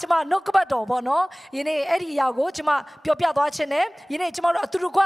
နေ့မှာကျမနှုတ်ကပတ်တော်ပေါ့နော်ယနေ့အဲ့ဒီအရာကိုကျမပြောပြသွားခြင်းနဲ့ယနေ့ကျမတို့အတူတူက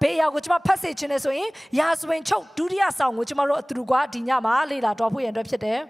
ဘေးအရာကိုကျမဖတ်စေခြင်းနဲ့ဆိုရင်ရာဇဝင်ချုပ်ဒုတိယဆောင်ကိုကျမတို့အတူတူကဒီညမှာလေ့လာတော်ဖို့ရန်အတွက်ဖြစ်တယ်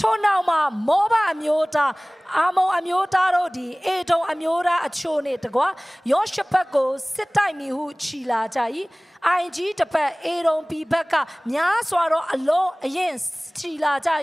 ထို့နောက်မှာမောဘအမျိုးသားအာမုံအမျိုးသားတို့ဒီအေဒုံအမျိုးသားအချို့နဲ့တကွာယောရှဖတ်ကိုစစ်တိုက်မိဟုခြီလာကြ၏အိုင်ဂျီတစ်ဖက်အေဒုံဘီဘက်ကများစွာသောအလုံးအရင်ခြီလာကြ၏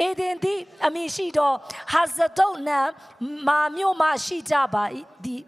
အေဒင်သည်အမိရှိသောဟာဇဒုတ်နံမာမြို့မှရှိကြပါသည်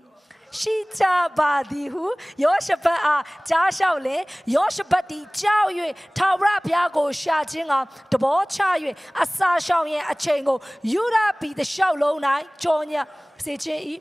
ရှိကြပါသည်ဟုယောရှဖတ်အားကြားလျှောက်လေယောရှဖတ်သည်ကြောက်၍ထာဝရဘုရားကိုရှာခြင်းကတဘောချ၍အစာရှောင်ရင်အချိန်ကိုယူရပြည်တလျှောက်လုံး၌ကြောညာစေခြင်း၏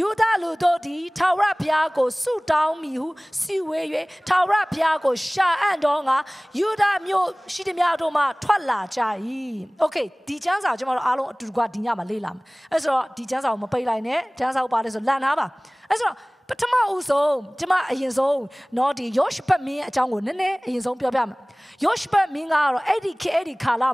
ယူဒလူတို့သည်ထာဝရဘုရားကိုဆုတောင်းမိဟုစီဝေ၍ထာဝရဘုရားကိုရှာအံ့တော်ငါယူဒမျိုးရှိသည်များတို့မှထွက်လာကြ၏။ Okay ဒီကျမ်းစာကျွန်တော်တို့အားလုံးအတူတူကဒီညမှာလေ့လာမယ်။အဲဆိုတော့ဒီကျမ်းစာကိုမပိတ်လိုက်နဲ့ကျမ်းစာကိုပါလဲဆိုလန့်ထားပါ။အဲဆိုတော့ပထမဦးဆုံးကျွန်မအရင်ဆုံးเนาะဒီယောရှပတ်မင်းအကြောင်းကိုနည်းနည်းအရင်ဆုံးပြောပြမယ်။ယောရှပတ်မင်းကတော့အဲ့ဒီခေအဲ့ဒီခါလာ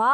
မှာ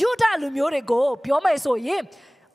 ယူဒလူမျိုးတွေကိုပြောမယ်ဆိုရင်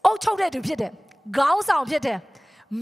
အုပ်ချုပ်တဲ့သူဖြစ်တယ်။ခေါင်းဆောင်ဖြစ်တယ်။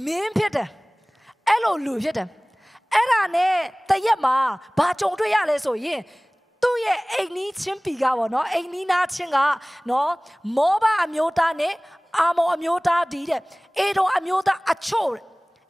မင်းဖြစ်တယ်အဲ့လိုလူဖြစ်တယ်အဲ့ဒါနဲ့တရက်မှာဘာကြုံတွေ့ရလဲဆိုရင်သူ့ရဲ့အိမ်နီးချင်းပီကပေါ့နော်အိမ်နီးနားချင်းကနော်မောဘအမျိုးသားနဲ့အာမောအမျိုးသားဒီတဲ့အေဒုံအမျိုးသားအချို့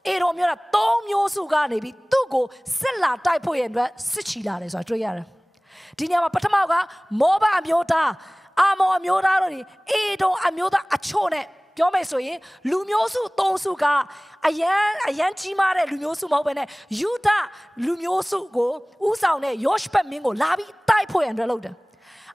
အေဒုံမျိုးသား၃မျိုးစုကနေပြီးသူ့ကိုစစ်လာတိုက်ဖို့ရအတွက်စစ်ချီလာတယ်ဆိုတာတွေ့ရတယ်ဒီနေရာမှာပထမကမောဘအမျိုးသားအာမောအမျိုးသားတို့ဒီအေဒုံအမျိုးသားအချို့နဲ့ ပြောမယ်ဆိုရင်လူမျိုးစုသုံးစုကအယံအယံကြီးမားတဲ့လူမျိုးစုမဟုတ်ဘဲနဲ့ယူဒလူမျိုးစုကိုဥဆောင်တဲ့ယောရှပတ်မင်းကိုလာပြီးတိုက်ဖို့ရန်အတွက်လုပ်တယ်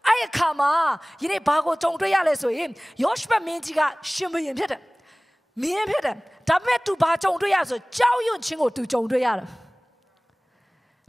အဲ့အခါမှာယနေ့ဘာကိုကြုံတွေ့ရလဲဆိုရင်ယောရှပတ်မင်းကြီးကရှင်ဘုရင်ဖြစ်တယ်မင်းဖြစ်တယ်ဒါပေမဲ့ तू ဘာကြုံတွေ့ရဆိုကြောက်ရွံ့ခြင်းကို तू ကြုံတွေ့ရတယ်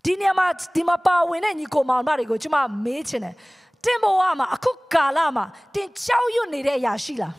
ဒီနေရာမှာဒီမှာပါဝင်တဲ့ညီကိုမောင်မတွေကိုကျွန်မမေးချင်တယ်တင်ဘဝမှာအခုကာလမှာတင်ကြောက်ရွံ့နေတဲ့အရာရှိလား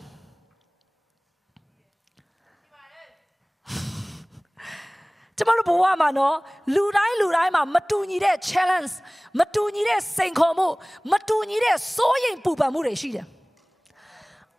ကျမတို့ဘဝမှာနော်လူတိုင်းလူတိုင်းမှာမတူညီတဲ့ challenge မတူညီတဲ့စိန်ခေါ်မှုမတူညီတဲ့စိုးရိမ်ပူပန်မှုတွေရှိတယ်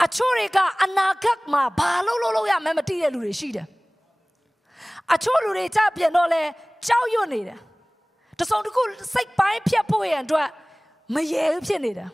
အချို့တွေကအနာဂတ်မှာဘာလို့လို့လို့ရမယ်မသိတဲ့လူတွေရှိတယ်အချို့လူတွေကြပြန်တော့လဲကြောက်ရွံ့နေတယ်တစုံတစ်ခုစိတ်ပိုင်းဖြတ်ဖို့ရန်အတွက်မရေဘူးဖြစ်နေတယ်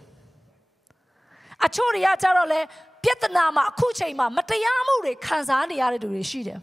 အချို့တွေကကြတော့လဲပြဿနာမှာအခုချိန်မှာမတရားမှုတွေခံစားနေရတဲ့လူတွေရှိတယ်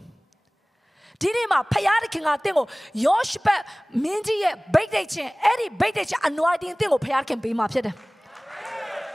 ဒီနေ့မှာဖယားတခင်ကတင့်ကိုယောရှဘတ်မင်းကြီးရဲ့ဗိတ်တိတ်ချင်းအဲ့ဒီဗိတ်တိတ်ချင်း anointing တင့်ကိုဖယားတခင်ပေးမှာဖြစ်တယ်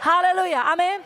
hallelujah amen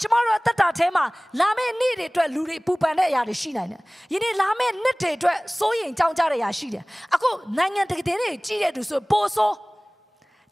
ကျမတို့တက်တာထဲမှာလာမယ့်နေ့တွေအတွက်လူတွေပူပန်တဲ့အရာတွေရှိနိုင်တယ်။ယနေ့လာမယ့်နှစ်တွေအတွက်စိုးရိမ်ကြောက်ကြတဲ့အရာရှိတယ်။အခုနိုင်ငံတကာတွေကြီးတဲ့သူဆိုပိုဆိုး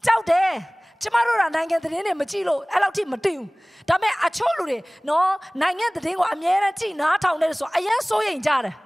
ကြောက်တယ်။ကျမတို့ကနိုင်ငံသတင်းတွေမကြည့်လို့အဲ့လောက်ထိမသိဘူး။ဒါပေမဲ့အချို့လူတွေနော်နိုင်ငံသတင်းကိုအမြဲတမ်းကြည့်နားထောင်နေတယ်ဆိုအရင်စိုးရိမ်ကြတယ်။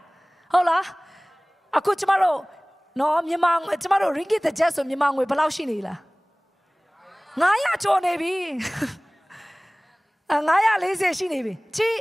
ဟုတ်လား။အခုကျမတို့နော်မြန်မာကျမတို့ ringgit တစ်ချက်ဆိုမြန်မာငွေဘယ်လောက်ရှိနေလား900ကျော်နေပြီ940ရှိနေပြီကြည့်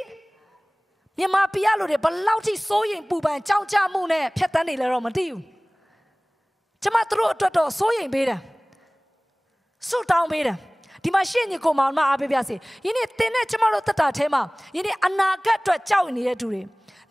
မြန်မာပြည်ရလို့တွေဘယ်လောက်ထိစိုးရင်ပူပန်ကြောက်ကြမှုနဲ့ဖြတ်တန်းနေလဲတော့မသိဘူးကျမတို့အတွက်တော့စိုးရင်ပေးတယ်ဆုတောင်းပေးတယ်ဒီမှာရှင့်ညီကိုမောင်မအားပေးပြစေယနေ့တင်းနဲ့ကျမတို့တက်တာထဲမှာယနေ့အနာဂတ်အတွက်ကြောက်နေတဲ့သူတွေ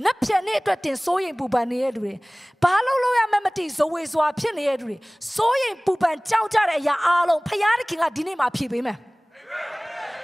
နက်ဖြန်နေ့အတွက်တင်စိုးရင်ပူပန်နေတဲ့လူတွေဘာလို့လို့ရမှမသိဇဝေစွာဖြစ်နေတဲ့လူတွေစိုးရင်ပူပန်ကြောက်ကြတဲ့အရာအားလုံးဖခင်သခင်ကဒီနေ့မှာဖြည့်ပေးမယ်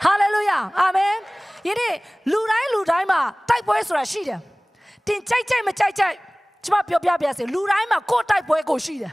ဟာလေလုယာအာမင်ယနေ့လူတိုင်းလူတိုင်းမှာတိုက်ပွဲဆိုတာရှိတယ်တင်ကြိုက်ကြိုက်မကြိုက်ကြိုက်ကျွန်မပြောပြပြစေလူတိုင်းမှာကိုယ်တိုက်ပွဲကိုရှိတယ်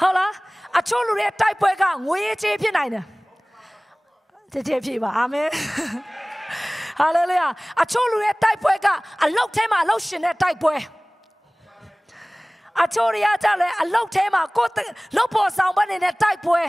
ဟုတ်လားအချို့လူတွေတိုက်ပွဲကငွေကြေးဖြစ်နိုင်တယ်တကယ်ဖြစ်ပါအာမင် ဟာလေလုယာအချို့လူရဲ့တိုက်ပွဲကအလုတ်ထဲမှာအလုတ်ရှင်တဲ့တိုက်ပွဲအချို့ရကြလဲအလုတ်ထဲမှာကိုယ်လုတ်ဖို့ဆောင်ပတ်နေတဲ့တိုက်ပွဲ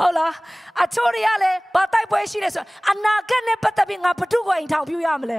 ဟုတ်လားအချို့ရလည်းဘာတိုက်ပွဲရှိလဲဆိုအနာဂတ်နဲ့ပတ်သက်ပြီးငါဘသူ့ကိုအိမ်ထောင်ပြရမလဲ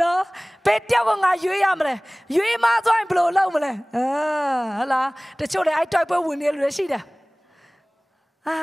နော်ဘယ်တယောက်ကငါရွေးရမလဲရွေးမသွားရင်ဘယ်လိုလုပ်မလဲအာဟလားတချို့လည်းအဲ့တိုက်ပွဲဝင်နေလူတွေရှိတယ် အာ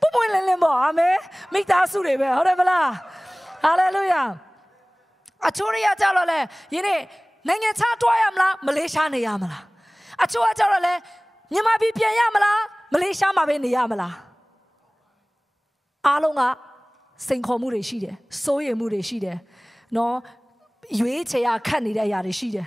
ပူပွင့်လင်းလင်းပေါ့အာမင်မိသားစုတွေပဲဟုတ်တယ်မလားဟာလေလုယာအချို့ရကြတော့လေယနေ့နိုင်ငံခြားတွားရမလားမလေးရှားနေရမလားအချို့ကကြတော့လေမြန်မာပြည်ပြန်ရမလားမလေးရှားမှာပဲနေရမလားအားလုံးကစိန်ခေါ်မှုတွေရှိတယ်စိုးရိမ်မှုတွေရှိတယ်နော်ရွေးချယ်ရခတ်နေတဲ့အရာတွေရှိတယ်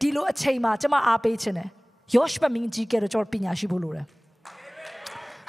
ဒီလိုအချိန်မှာကျွန်မအားပေးခြင်းတယ် ယောရှုမင်းကြီးကဲတော့ကျွန်တော်ပညာရှိဖို့လိုတယ်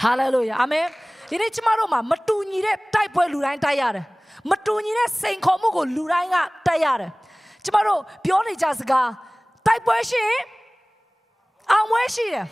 ဟာလေလုယာအာမင်ဒီနေ့ကျမတို့မှာမတူညီတဲ့တိုက်ပွဲလူတိုင်းတိုက်ရတယ်မတူညီတဲ့စိန်ခေါ်မှုကိုလူတိုင်းကတိုက်ရတယ်ကျမတို့ပြောနေကြစကားတိုက်ပွဲရှိရင်အောင်ပွဲရှိတယ်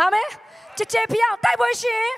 အာမင်ကြည်ကြည်ဖျောက်တိုက်ပွဲရှိရင်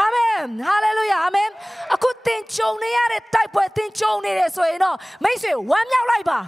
အာမင်ဟာလေလုယာအာမင်အခုသင်ကြုံနေရတဲ့တိုက်ပွဲသင်ကြုံနေတယ်ဆိုရင်တော့မိတ်ဆွေဝမ်းမြောက်လိုက်ပါ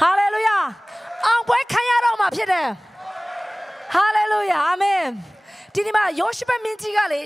ဟာလေလုယာအောင်ပွဲခံရတော့မှာဖြစ်တယ်ဟာလေလုယာအာမင်ဒီနေ့မှာယောရှုဘမင်းကြီးကလေ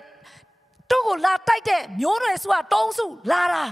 သူ့ကိုလာတိုက်တဲ့မျိုးနွယ်စုကတုံးစုလာတာ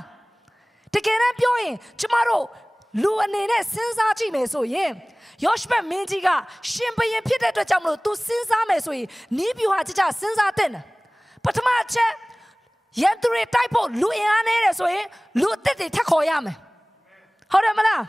တကယ်တမ်းပြောရင်ကျမတို့လူအနေနဲ့စဉ်းစားကြည့်မယ်ဆိုရင်ယောရှုဘမင်းကြီးကရှင်ဘရင်ဖြစ်တဲ့အတွက်ကြောင့်မလို့ तू စဉ်းစားမယ်ဆိုရင်နီးပြူဟာကြကြစဉ်းစားတဲ့ပထမချက်ရန်သူတွေတိုက်ဖို့လူအင်အားနေတယ်ဆိုရင်လူအသက်တွေထက်ခေါ်ရမယ်ဟုတ်တယ်မလား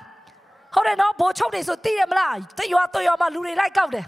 ဟုတ်တယ်နော်ဘိုးချုပ်တွေဆိုသိတယ်မလားတရွာတရွာမှာလူတွေလိုက်ကောက်တယ်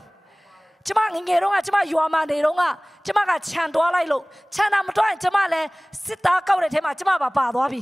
ကျမငငယ်တော့ကကျမရွာမှာနေတော့ကကျမကခြံသွားလိုက်လို့ခြံတာမတွိုင်းကျမလည်းစစ်သားကောက်တဲ့ထဲမှာကျမပါပါသွားပြီ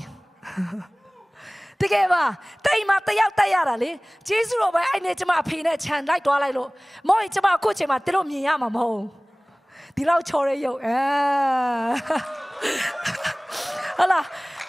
တကယ်ပါတိမ်မှာတယောက်တက်ရတာလေဂျေစုတော်ပဲအဲ့နဲ့ကျမအဖေနဲ့ခြံလိုက်သွားလိုက်လို့မောင်ကျမအခုချိန်မှာတလို့မြင်ရမှာမဟုတ်ဒီလောက်ချော်ရဲရုပ်အဲဟလာ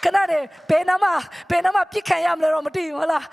ခဏနေဘယ်နာမဘယ်နာမပြစ်ခံရမလဲတော့မသိဘူးဟလား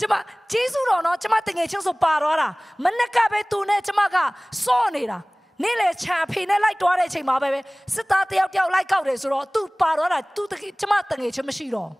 ကျမဂျေစုတော်နော်ကျမတငယ်ချင်းဆိုပါသွားတာမနက်ကပဲသူနဲ့ကျမကစော့နေတာနေ့လေချာဖေနဲ့လိုက်တွားတဲ့အချိန်မှာပဲစစ်သားတယောက်တယောက်လိုက်ကောက်တယ်ဆိုတော့သူပါသွားတာသူကျမတငယ်ချင်းမရှိတော့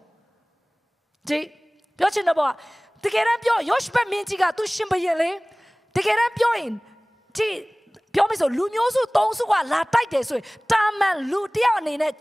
ဒီပြောချင်တော့တကယ်တမ်းပြောယောရှုဘမင်းကြီးကသူရှင်ဘရင်လေတကယ်တမ်းပြောရင်ဒီပြောမယ်ဆိုလူမျိုးစုသုံးစုကလာတိုက်တယ်ဆိုရင်တာမန်လူတယောက်အနေနဲ့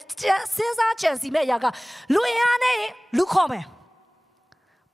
စဉ်းစားကြံစီမဲ့အရာကလူအင်အားနဲ့လူခေါ်မယ်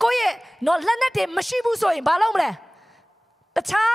ကိုယ့်ရဲ့နော်လက်နက်တွေမရှိဘူးဆိုရင်ဘာလုပ်မလဲတခြား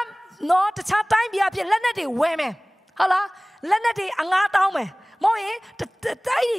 နော်တခြားတိုင်းပြည်အဖြစ်လက်နက်တွေဝယ်မယ်ဟုတ်လားလက်နက်တွေအငားတောင်းမယ်မောင်ရင်တိုက်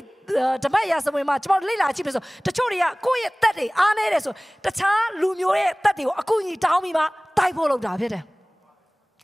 ဓမ္မရာဇဝင်မှာကျွန်တော်လေ့လာကြည့်ပြီဆိုတချို့တွေကကိုယ့်ရဲ့တက်တွေအားနေတယ်ဆိုတခြားလူမျိုးရဲ့တက်တွေကိုအကူအညီတောင်းပြီးမှတိုက်ဖို့လုပ်တာဖြစ်တယ်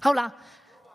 ဟုတ်လား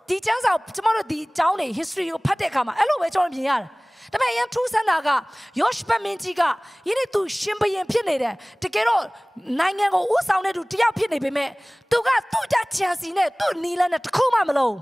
ဒီကျမ်းစာကျွန်တော်တို့ဒီအကြောင်းတွေ history ကိုဖတ်တဲ့အခါမှာအဲ့လိုပဲကျွန်တော်မြင်ရတယ် ဒါပေမဲ့အရင်ထူးဆန်းတာကယောရှ်ဘမင်းကြီးကယနေ့သူရှင်ဘရင်ဖြစ်နေတယ်တကယ်တော့နိုင်ငံကိုဥဆောင်တဲ့သူတယောက်ဖြစ်နေပေမဲ့သူကသူ့ကြချန်စီနဲ့သူ့နီလန်းနဲ့တခုမှမလုံး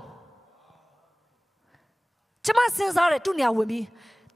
ကျမစဉ်းစားတယ်သူ့နေရာဝင်ပြီး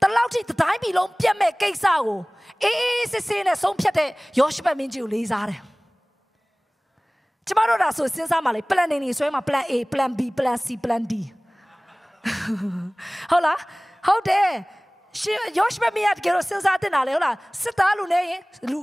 တလောက်ထိတတိုင်းပြည်လုံးပြတ်မဲ့ကိစ္စကိုအေးအေးစစ်စစ်နဲ့ဆုံးဖြတ်တဲ့ယောရှုဘမင်းကြီးကိုလေးစားတယ်ကျမတို့ဒါဆိုစဉ်းစားမှလေ plan နေနေဆွဲမှာ plan A plan B plan C plan D ဟုတ်လားဟုတ်တယ် ရှင်ယောရှုမီယာတကယ်တော့စဉ်းစားတင်တာလေဟုတ်လားစစ်သားလူနေရင်လူ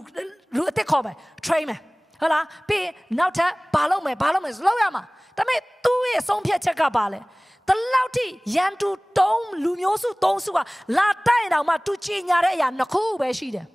လူအစ်စ်ခေါ်မယ် train မယ်ဟုတ်လားပြီးနောက်ထပ်ဘာလုပ်မယ်ဘာလုပ်မယ်လောက်ရမှာဒါပေမဲ့သူ့ရဲ့ဆုံးဖြတ်ချက်ကပါလေတလောက်ထိရန်သူတုံးလူမျိုးစုသုံးစုကလာတိုက်တောင်မှသူချင်ညာတဲ့အရာနှစ်ခုပဲရှိတယ်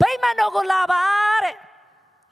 ဗိမာန်တော်ကိုလာပါတဲ့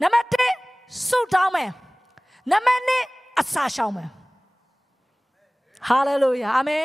နံပါတ်1စုတောင်းမယ်နံပါတ်2အစာရှောင်မယ် ဟာလေလုယာအာမင်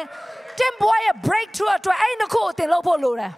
တင်ဘွားရဲ့ breakthrough အတွက်အဲ့နှစ်ခုကိုတင်လို့ဖို့လိုတယ်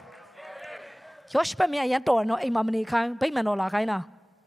ယောရှုပမြရန်တော်နော်အိမ်မှာမနေခိုင်းဗိမ္မာန်တော်လာခိုင်းတာ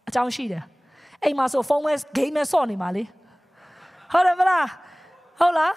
အကြောင်းရှိတယ်အိမ်မှာဆိုဖုန်းမဲဂိမ်းမဲဆော့နေပါလေဟုတ်တယ်မလားဟုတ်လား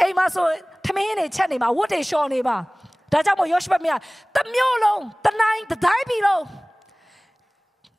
အိမ်မှာဆိုထမင်းနေချက်နေမှာဝတ်တွေရှော့နေပါဒါကြောင့်မို့ယောရှုပမြတမျိုးလုံးတနိုင်တတိုင်းပြီလုံး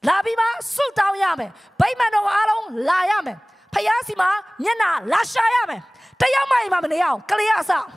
လာပြီးမှဆုတောင်းရမယ်ဗိမ္မာန်တော်အားလုံးလာရမယ်ဖယားစီမှာမျက်နာလာရှာရမယ် တယောက်မှအိမ်မှာမနေအောင်ကလေးအဆောက်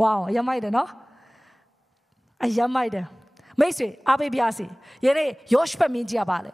ဝေါအယမိုက်တယ်နော်အယမိုက်တယ်မိတ်ဆွေအားပေးပြစီယနေ့ယောရှုမင်းကြီးကပါလေ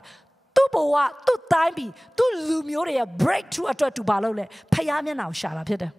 သူ့ဘဝသူ့တိုင်းပြည်သူ့လူမျိုးတွေရဲ့ breakthrough အတွက်သူပါလို့လေဖယားမျက်နှာကိုရှာတာဖြစ်တယ်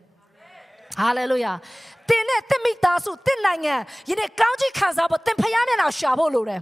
ဟာလေလုယာတင်နဲ့တင်မိသားစုတင်နိုင်ငံယနေ့ကောင်းချီးခံစားဖို့တင်ဖယားမျက်နှာရှာဖို့လိုတယ်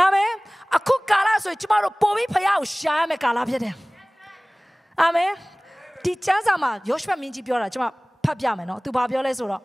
အာမင်အခုကာလဆိုကျမတို့ပို့ပြီးဖယားကိုရှာရမယ့်ကာလဖြစ်တယ် အာမင်ဒီကျမ်းစာမှာယောရှုမင်းကြီးပြောတာကျမဖတ်ပြမယ်နော်သူဘာပြောလဲဆိုတော့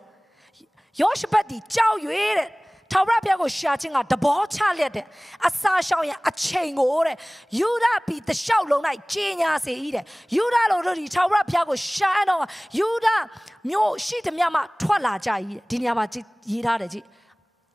ယောရှုဘတ်ဒီကြောက်ရွေးတဲ့ထာဝရဘုရားကိုရှာခြင်းကတဘောချလျက်တဲ့အစာရှောင်ရအချိန်ကိုတဲ့ယူဒပြည်တလျှောက်လုံး၌ကျင်းညာစေ၏တဲ့ယူဒလူတို့ဒီထာဝရဘုရားကိုရှာတော့ယူဒမျိုးရှိသမျှမှထွက်လာကြ၏ဒီနေရာမှာရေးထားတယ်ကြည့်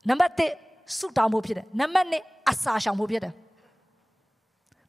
နံပါတ်1ဆုတောင်းဖို့ဖြစ်တယ်နံပါတ်2အစာရှောင်ဖို့ဖြစ်တယ်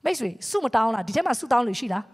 မိတ်ဆွေစုမတောင်းလားဒီထဲမှာစုတောင်းလို့ရှိလား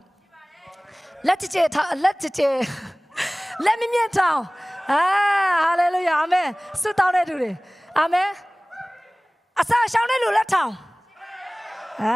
လက်ကြည်ကြထားလက်ကြည်ကြလက်မြင့်မြင့်တောင်းအာဟာလေလုယာအာမင်စုတောင်းတဲ့သူတွေအာမင်အစာရှောင်းတဲ့လူလက်ထောင်အာ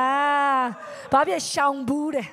ဘာဖြစ်ရှောင်ဘူးတဲ့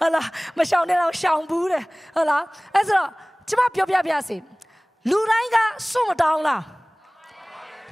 ဟုတ်လားမရှောင်တဲ့တော့ရှောင်ဘူးတဲ့ဟုတ်လားအဲ့ဆိုတော့ကျမပြောပြပြစီလူတိုင်းကစွမတောင်းလား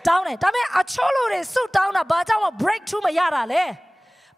တောင်းတယ်ဒါပေမဲ့အချို့လူတွေစွတောင်းတာဘာကြောင့်မ break through မရတာလဲ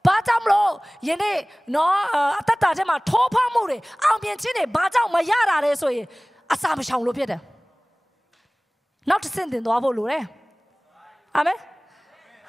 ဘာကြောင့်မလို့ယနေ့နော်အသက်တာထဲမှာထိုးဖောက်မှုတွေအောင်မြင်ခြင်းတွေဘာကြောင့်မရတာလဲဆိုရင်အစာမရှောင်လို့ဖြစ်တယ်နောက်တစ်ဆင့်တင်သွားဖို့လိုတယ်အာမင်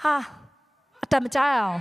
ဟာအတမကြရအောင်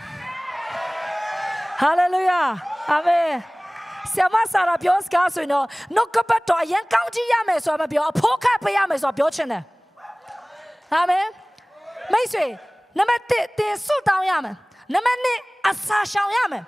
ဟာလေလုယာအာမင်ဆရာမဆာရာပြောစကားဆိုရင်တော့နှုတ်ကပတ်တော်အရင်ကောင်းကြည့်ရမယ်ဆိုတာမပြောအဖို့ခတ်ပေးရမယ်ဆိုတာပြောချင်တယ်အာမင်မိတ်ဆွေနံပါတ်1တင်ဆုတောင်းရမယ် နံပါတ်2အစာရှောင်ရမယ်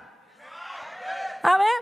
အာမင်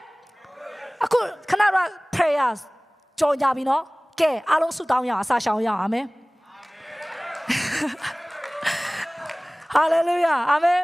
အခုခဏတော့ prayers ကြော်ကြပြီနော်ကဲအားလုံးဆုတောင်းရအောင်အစာရှောင်ရအောင်အာမင်ဟာလေလုယာအာမင်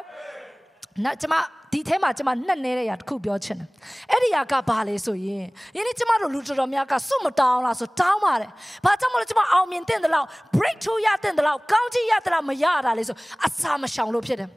နာကျမဒီထဲမှာကျမနှက်နေတဲ့ຢာတစ်ခုပြောချင်တယ်အဲ့ဒီຢာကဘာလဲဆိုရင်ယနေ့ကျမတို့လူတော်တော်များကစွမတောင်းလားဆိုတောင်းပါတယ်ဘာကြောင့်မလို့ကျမအောင်မြင်တဲ့လောက် break through ရတဲ့လောက်ကောင်းကြီးရတဲ့လောက်မရတာလေဆိုအစာမရှောင်လို့ဖြစ်တယ်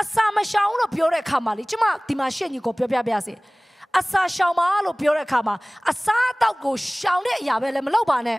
အစာမရှောင်လို့ပြောတဲ့အခါမှာလေကျမဒီမှာရှင့်ကြီးကိုပြောပြပြစေအစာရှောင်ပါလို့ပြောတဲ့အခါမှာအစာအတော့ကိုရှောင်တဲ့အရာပဲလည်းမလုပ်ပါနဲ့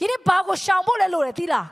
ယနေ့ဘာကိုရှောင်ဖို့လဲလို့ရသီးလား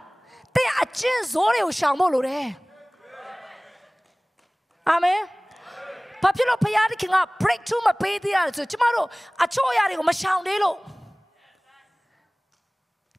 တဲ့အကျင့်ဇိုးတွေကိုရှောင်ဖို့လိုတယ်အာမင်ဘာဖြစ်လို့ဖခင်က break through မပေးသေးရလဲဆိုကျမတို့အချို့အရာတွေကိုမရှောင်သေးလို့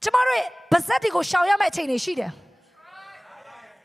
ကျမတို့ဗဇက်တွေကိုရှောင်ရမယ့်အချိန်တွေရှိတယ်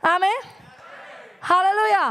အာမင် ဟာလေလုယာ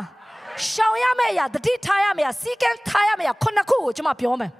ရှောင်ရမယ့်အရာတတိထားရမယ့်အရာစီကံထားရမယ့်အရာခုနှစ်ခုကိုကျမပြောမယ်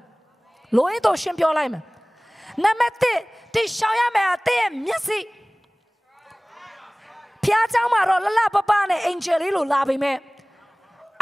လိုရင်းတော့ရှင်းပြောလိုက်မယ်နံပါတ်1တိရှောင်ရမယ့်အရာတဲ့မျက်စိဖျားเจ้าမှာတော့လလပပနဲ့ angel လေးလိုလာပြီမဲ့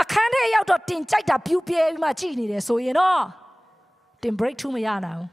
အခန်းထဲရောက်တော့တင်ကြိုက်တာပြူပြဲပြီးမှကြည်နေတယ်ဆိုရင်တော့တင် break through မရနိုင်ဘူး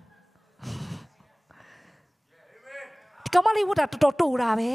ကမလေးဝတ်တာတော်တော်တူတာပဲ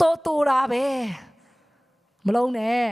တော်တူတာပဲ မလုံးနဲ့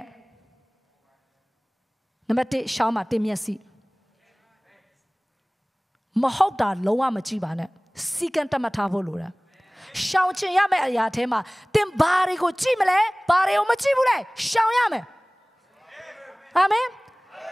နံပါတ်1ရှောင်းမှာတင်မျက်စိမဟုတ်တာလုံးဝမကြည့်ပါနဲ့စီကံတတ်မှတ်ထားဖို့လိုတယ်ရှောင်ချင်ရမယ့်အရာထဲမှာတင်ဘာတွေကိုကြည့်မလဲဘာတွေကိုမကြည့်ဘူးလဲရှောင်ရမယ်အာမင်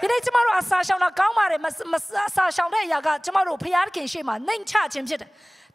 ဒီနေ့ကျမတို့အစာရှောင်တာကောင်းပါတယ်မအစာရှောင်တဲ့အရာကကျမတို့ဖခင်ခင်ရှေ့မှာနှိမ်ချခြင်းဖြစ်တယ်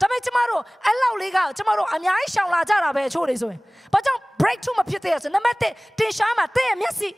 ဒါပေမဲ့ကျမတို့အဲ့လောက်လေးကကျမတို့အများကြီးရှောင်လာကြတာပဲအချို့တွေဆိုရင်ဘာကြောင့် break through မဖြစ်သေးရဆိုနံပါတ်1တင်ရှားမှာတဲ့ရဲ့မျက်စိ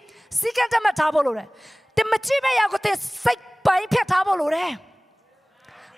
စီကံတမထားဖို့လိုတယ်တင်မကြည့်မဲ့ရောက်ကိုတင်စိတ်ပိုင်းဖြတ်ထားဖို့လိုတယ်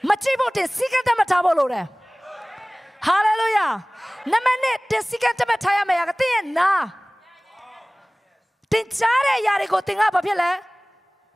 မကြည့်ဖို့တင်စီကံတမထားဖို့လိုတယ်ဟာလေလုယာနံပါတ်1တင်စီကံတမထားရမယ်ရကတဲ့ရဲ့နာတင်ကြားတဲ့အရာတွေကိုတင်ကဘာဖြစ်လဲ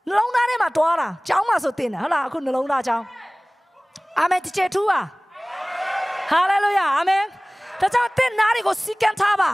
နှလုံးသားထဲမှာတွားတာကြောင်းမှာဆိုတင်တယ်ဟုတ်လားအခုနှလုံးသားကြောင်းအာမင်တချေထူးပါ ဟာလေလုယာအာမင်ဒါကြောင့်တင်နာတွေကိုစီကံထားပါ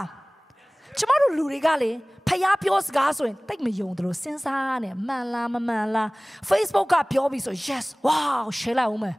ကျမတို့လူတွေကလေဖျားပြောစကားဆိုရင်တိတ်မယုံတယ်လို့စဉ်းစားနေမှန်လားမမှန်လား Facebook ကပြောပြီးဆို yes wow share လိုက်အောင်မယ်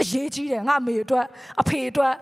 အရေးကြီးတယ်ငါမေအတွက်အဖေအတွက်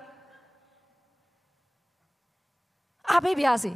အားပေးပါစေ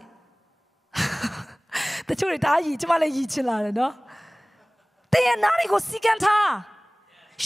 တချို့တွေဒါရည်ကျမလည်းရည်ချင်လာတယ်နော်တင်းရဲ့နားတွေကိုစီကံထား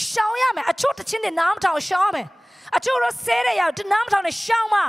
ရှောင်ရမယ်အချို့တချင်းတွေနားမထောင်ရှောင်ရမယ် အချို့တော့ဆဲတဲ့ရောက်တနားမထောင်နဲ့ရှောင်ပါ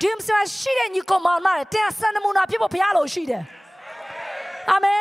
ဒီမစရှိတဲ့ညီကောင်မမတဲ့ဆန်နမူနာဖြစ်ဖို့ဘုရားလိုရှိတယ်အာမင်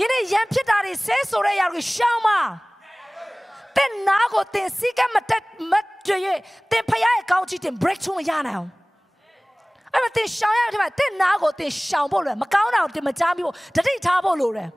ယနေ့ရန်ဖြစ်တာတွေဆဲဆိုတဲ့ရောက်ကိုရှောင်ပါတဲ့နာကိုတင်စီကမတက်မတ်ရရဲ့တင်ဖရားရဲ့ကောင်းချီးတင် break through မရနိုင်အောင်အဲ့တော့တင်ရှောင်ရတဲ့မှာတင်နာကိုတင်ရှောင်ဖို့လိုမကောင်းတာကိုတင်မကြားမိဖို့တတိထားဖို့လိုတယ်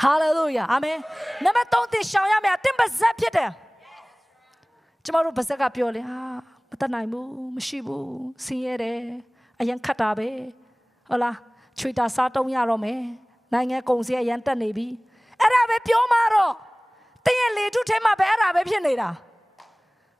ဟာလေလုယာအာမင်နံပါတ်3တင်ရှောင်ရမယ်တင်ပါဇက်ဖြစ်တယ် ကျမတို့ပါဇက်ကပြောလေဟာမတတ်နိုင်ဘူးမရှိဘူးဆင်းရဲတယ်အရင်ခတ်တာပဲဟုတ်လားချွေတာစားတုံးရတော့မယ်နိုင်ငံကုန်စည်အရင်တက်နေပြီအဲ့ဒါပဲပြောမှာတော့တင်းရဲ့လေထုထဲမှာပဲအဲ့ဒါပဲဖြစ်နေတာ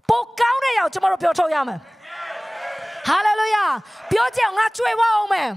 ပိုကောင်းတဲ့ရောက်ကျမတို့ပြောထုတ်ရမယ်ဟာလေလုယာပြောကြအောင်ငါကြွေဝအောင်မယ်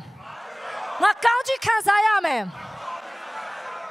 ငါကောင်းချီးခံစားရမယ်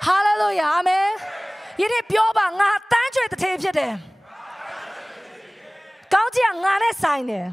ဟာလေလုယာအာမင်ယနေ့ပြောပါငါတန်းကြွေတစ်ထေဖြစ်တယ် ကောင်းချီးကငါနဲ့ဆိုင်တယ်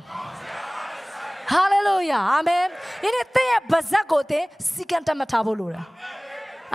ဟဟာလေလုယာအာမင်ဒီနေ့သင်ရဲ့ဗဇက်ကိုသင်စီကံတက်မှတ်ထားဖို့လိုတယ်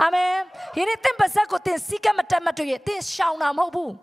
အာမင်ဒီနေ့သင်ဗဇက်ကိုသင်စီကံမတက်မှတ်တွေ့ရင်သင်ရှောင်တာမဟုတ်ဘူး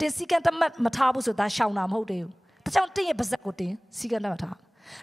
တင်စီကံတက်မှတ်မထားဘူးဆိုတာရှောင်တာမဟုတ်သေးဘူးဒါကြောင့်သင်ရဲ့ဗဇက်ကိုသင်စီကံတက်မှတ်ထား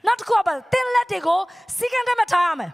နောက်တစ်ခုကပါသင်လက်တွေကိုစီကံတက်မှတ်ထားရမယ်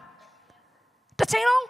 တစ်ချိန်လုံး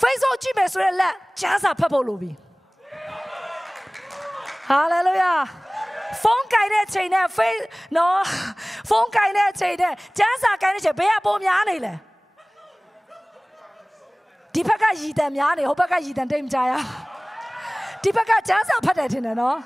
Facebook ကြည့်မယ်ဆိုရင်လက်ကျန်းစာဖတ်ဖို့လိုပြီဟာလေလုယာ ဖုန်းကင်တဲ့အချိန်နဲ့ face နော်ဖုန်းကင်တဲ့အချိန်နဲ့ကျန်းစာကင်တဲ့အချိန်ဘယ်ကပုံများနေလဲဒီဘက်ကရည်တံများနေဟိုဘက်ကရည်တံတိတ်မကြရဒီဘက်ကကျန်းစာဖတ်တယ်ထင်တယ်နော်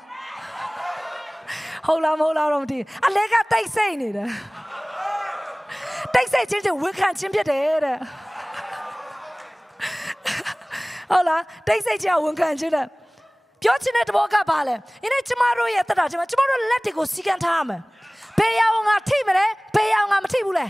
ဟုတ်လားမဟုတ်လားတော့မသိအလဲကတိတ်ဆိတ်နေတယ်တိတ်ဆိတ်ချင်းချင်းဝန်ခံချင်းဖြစ်တယ်တဲ့ဟုတ်လားတိတ်ဆိတ်ချင်းဝန်ခံချင်းတဲ့ ပြောချင်တဲ့တဘောကပါလဲဒီနေ့ကျမတို့ရဲ့တက်တာကျမကျမတို့လက်တွေကိုစီကံထားရမယ်ဘယ်ရောက်ငါထိမလဲဘယ်ရောက်ငါမထိဘူးလဲ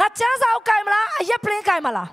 ငါချမ်းစာအုပ်ကင်မလားအရက်ပလင်းကင်မလား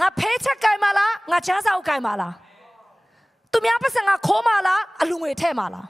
ငါဖဲချက်ကင်မလားငါချမ်းစာအုပ်ကင်မလားသူများပတ်စံငါခိုးမလားအလူငွေထဲ့မလား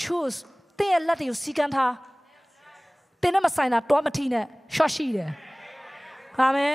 choose တဲ့ရဲ့လက်တွေကိုစီကံထားတင်းနဲ့မဆိုင်တာတွားမထိနဲ့ short ရှိတယ်အာမင်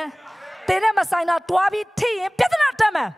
တင်းနဲ့မဆိုင်တာတွားပြီးထိရင်ပြဿနာတက်မယ်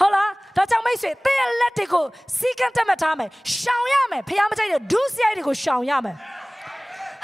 ဟုတ်လားဒါကြောင့်မိတ်ဆွေတဲ့လက်တွေကိုစီကံတက်မှတ်ထားမယ်ရှောင်ရမယ်ဖျားမကြိုက်တဲ့ဒုစရိုက်တွေကိုရှောင်ရမယ်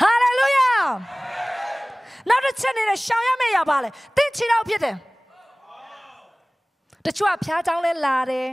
ဟာလေလုယာနောက်တစ်ချက်နေနဲ့ရှောင်ရမယ့်ရပါလေတင့်ချီတော့ဖြစ်တယ်တချို့ကဖျားချောင်းလဲလာတယ်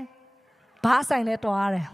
ဘားဆိုင်လဲတွားတယ်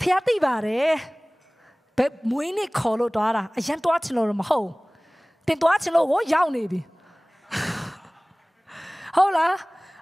ဖျားသိပါတယ်ဘယ်မွေးနေခေါ်လို့တွားတာအရင်တွားချင်လို့မဟုတ်တင်တွားချင်လို့ဟောရောက်နေပြီဟုတ်လား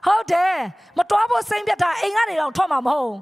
ဟုတ်တယ်မတွားဖို့စိမ့်ပြတ်တာအိမ်ကနေတော့ထွက်မှာမဟုတ်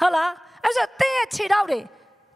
ဟုတ်လားအဲ့ဆိုတင်းရဲ့ခြေထောက်တွေ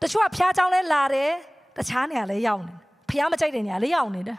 တချို့ကဖျားချောင်းလဲလာတယ်တခြားနေရာလဲရောက်နေဖျားမကြိုက်တဲ့နေရာလဲရောက်နေတယ်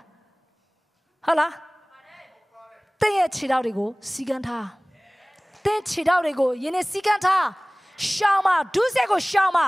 ဟုတ်လားတင်းရဲ့ခြေထောက်တွေကိုစီကန်းထားတင်းခြေထောက်တွေကိုယင်းနဲ့စီကန်းထားရှောင်းမဒုစရိုက်ကိုရှောင်းမ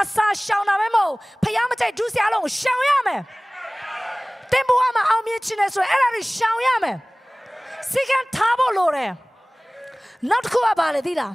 အစာရှောင်းတာပဲမဟုတ်ဖျားမကြိုက်ဒုစရိုက်အလုံးကိုရှောင်းရမယ်တင်းဘဝမှာအောင်မြင်ခြင်းနဲ့ဆိုရင်အဲ့ဒါတွေရှောင်းရမယ် စီကံထားဖို့လိုတယ်နောက်တစ်ခုကပါလေသိလား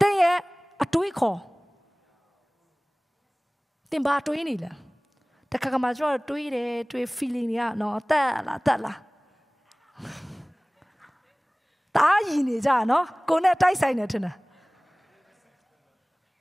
တင်းရဲ့အတွေးခေါ်တင်ပါတွေးနေလားတခါကမှကျွန်တော်တွေးတယ်တွေး feeling တွေကနော်တက်လားတက်လားတားရင်နေကြနော်ကိုနဲ့တိုက်ဆိုင်နေထင်တယ်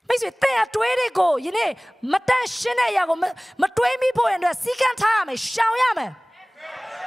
မိတ်ဆွေတဲ့တွေးတွေကိုယနေ့မတန့်ရှင်းတဲ့အရာကိုမတွေးမိဖို့ရင်အတွက်စီကံထားရမယ်ရှောင်ရမယ်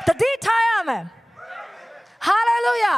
တတိထားရမယ် ဟာလေလုယာ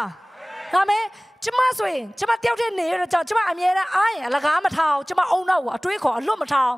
အာမင်ကျမဆိုရင်ကျမတယောက်တည်းနေရတော့ကြောင့်ကျမအမြဲတမ်းအားရင်အလကားမထောင်ကျမအုံတော့ကိုအတွေးခေါ်အလွတ်မထောင်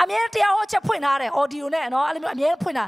အမြဲတရားဟောချက်ဖွင့်ထားတယ်အော်ဒီယိုနဲ့နော်အဲ့လိုမျိုးအမြဲဖွင့်တာ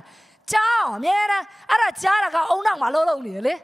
ကြောင်းအမြဲတမ်းအဲ့ဒါကြားတာကအုံနောက်မှာလုံးလုံးနေလေ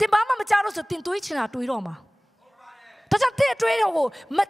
တင်ပါမှမကြားလို့ဆိုတင်တွေးချင်တာတွေးတော့မှာဒါကြောင့်တဲ့တွေးတော့ကို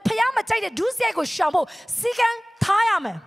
ဖျားမကြိုက်တဲ့ဒုစရိုက်ကိုရှောင်ဖို့စီကံထားရမယ်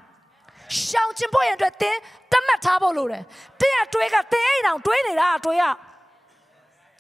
ရှောင်ကျင်ဖို့ရတဲ့တင်တတ်မှတ်ထားဖို့လိုတယ်တင်ကတွေးကတင်အိမ်အောင်တွေးနေတာတွေးရ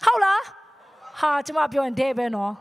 ဟုတ်လားဟာကျမပြောရင်တဲ့ပဲနော်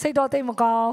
စိတ်တော်သိမကောင်း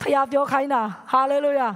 ဖခင်ပြောခိုင်းတာဟာလေလုယာ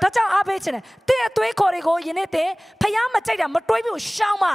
ဒါကြောင့်အားပေးခြင်းတဲ့တဲ့အသွေးခေါ်တွေကိုယနေ့တင်ဖခင်မကြိုက်တာမတွေးမျိုးရှောင်းပါ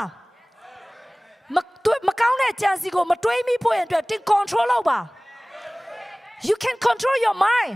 မတွေးမကောင်းတဲ့ကြံစီကိုမတွေးမိဖို့ရင်အတွက်တင် control လုပ်ပါ you can control your mind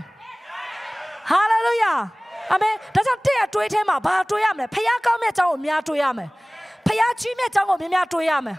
hallelujah အမေဒါကြောင့်တဲ့အတွေးထဲမှာဘာတွေးရမလဲဖခင်ကောင်းမြတ်အကြောင်းကိုများတွေးရမယ်ဖခင်ကြီးမြတ်အကြောင်းကိုများများတွေးရမယ်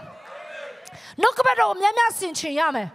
နှုတ်ကပတ်တော်ကိုများများဆင်ခြင်ရမယ်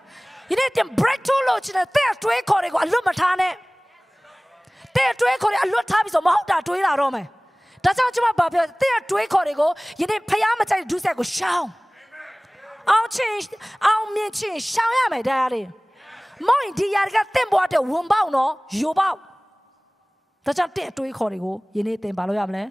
ဒီနေ့တင် breakthrough လို့ချင်တဲ့တဲ့တွေးခေါ်တွေကိုအလွတ်မထားနဲ့တဲ့တွေးခေါ်တွေအလွတ်ထားပြီးဆိုမဟုတ်တာတွေးလာတော့မယ်ဒါကြောင့်ကျွန်မဘာပြောတဲ့တွေးခေါ်တွေကိုယနေ့ဖျားမကြိုက်ဒုစက်ကိုရှောင်းအောင်ချင်းအောင်မြင်ချင်းရှောင်းရမယ်တရားတွေမောင်ဒီယာကတင့်ဘွားတဲ့ဝန်ပေါက်နော်ယိုပေါက်ဒါကြောင့်တဲ့တွေးခေါ်တွေကိုယနေ့တင်ပါလို့ရမလဲ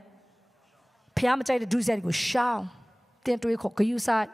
ဖျားမကြိုက်တဲ့ဒုစက်ကိုရှောင်းတင်တွေးခေါ်ဂယုဆိုင်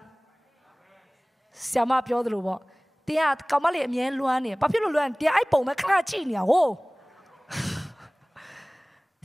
ဆ iam ပြောသလိုပေါ့တင်းကကောင်မလေးအမြဲလွမ်းနေဘာဖြစ်လို့လွမ်းတင်းအဲ့ပုံပဲခဏကြည့်နေရဟို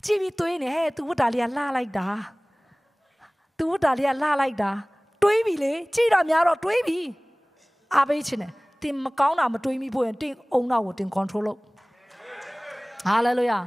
ကြည့်ပြီးတွေးနေဟဲ့သူဝတ်တာလေးကလှလိုက်တာသူဝတ်တာလေးကလှလိုက်တာတွေးပြီလေကြည့်တော့များတော့တွေးပြီအားပေးချင်တယ်တင်မကောင်းတာမတွေးမိဖို့ရင်တင်အုံနောက်ကိုတင် control လုပ်ဟာလေလုယာ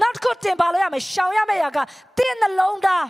နောက်တစ်ခုတင်ပါလို့ရမယ်ရှောင်ရမယ့်ရာကတင်းနှလုံးသား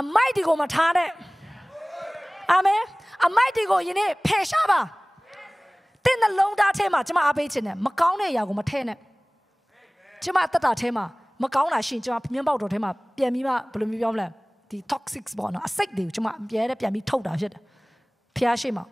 အမိုက်ဒီကိုမထားတဲ့ အာမင်အမိုက်တွေကိုယနေ့ဖယ်ရှားပါတင်းနှလုံးသားထဲမှာကျွန်မအားပေးခြင်းနဲ့မကောင်းတဲ့အရာကိုမထည့်နဲ့ကျမတက်တာထဲမှာမကောင်းတာရှိရင်ကျမမြင်းပေါက်တော်ထဲမှာပြန်ပြီးမှဘယ်လိုမျိုးပြောမလဲဒီ toxic ပေါ့နော်အစိတ်တွေကိုကျမအပြဲတဲ့ပြန်ပြီးထုတ်တာဖြစ်တယ်ဖျားရှိမှာ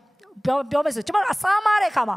ပြောပြောမယ်ဆိုကျမတို့အစားမားတဲ့ခါမှာ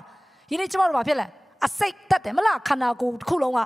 ဒီနေ့ကျမတို့ဘာဖြစ်လဲအစိတ်တက်တယ်မလားခန္ဓာကိုယ်တစ်ခုလုံးက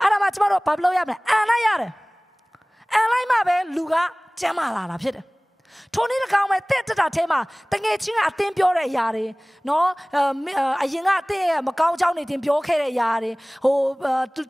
အဲ့ဒါမှကျမတို့ဘာလုပ်ရမလဲအန်လိုက်ရတယ်အန်လိုက်မှပဲလူကကျမ်းမာလာတာဖြစ်တယ် ထိုနည်း၎င်းပဲတဲ့တက်တာထဲမှာတငယ်ချင်းကအတင်းပြောတဲ့အရာတွေနော်အရင်ကတဲ့မကောင်းကြောင်းတွေတင်ပြောခဲ့တဲ့အရာတွေဟို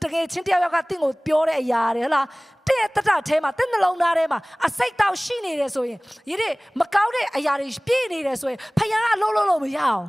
တငယ်ချင်းတယောက်ယောက်ကတင့်ကိုပြောတဲ့အရာတွေဟလားတဲ့တက်တာထဲမှာတဲ့နှလုံးသားထဲမှာအစိတ်တောက်ရှိနေတယ်ဆိုရင်ဒီနေ့မကောင်းတဲ့အရာတွေပြည့်နေတယ်ဆိုရင်ဖခင်ကအလုံးလုံးလို့မရအောင်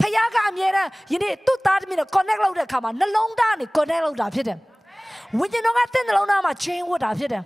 ဖခင်ကအမြဲတမ်းယနေ့သူ့သားသမီးနဲ့ connect လုပ်တဲ့အခါမှာနှလုံးသားနဲ့ connect လုပ်တာဖြစ်တယ်ဝိညာဉ်တော်ကတဲ့နှလုံးသားမှာ chain ဝတ်တာဖြစ်တယ်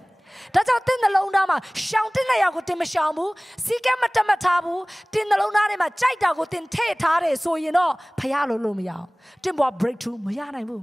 ဒါကြောင့်တင်းနှလုံးသားမှာရှောင်တဲ့နေရာကိုတင်မရှောင်ဘူးစီကဲမတမထားဘူးတင်းနှလုံးသားထဲမှာကြိုက်တာကိုတင်ထည့်ထားတယ်ဆိုရင်တော့ဖရားလို့လို့မရအောင်တင်းဘွား breakthrough မရနိုင်ဘူး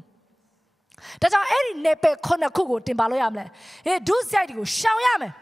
ဒါကြောင့်အဲ့ဒီနေပယ်ခုနှစ်ခုကိုတင်ပါလို့ရမလဲအေးဒုစရိုက်တွေကိုရှောင်ရမယ်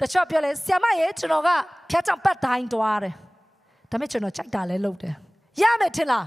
တချို့ပြောလဲဆ iam မရဲ့ကျွန်တော်ကဖျက်ကြောင်ပတ်တိုင်းတွားတယ်ဒါပေမဲ့ကျွန်တော်ကြိုက်တာလဲလုပ်တယ်ရမယ်ထင်လား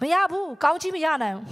မရဘူးကောင်းကြီးမရနိုင်ဘူး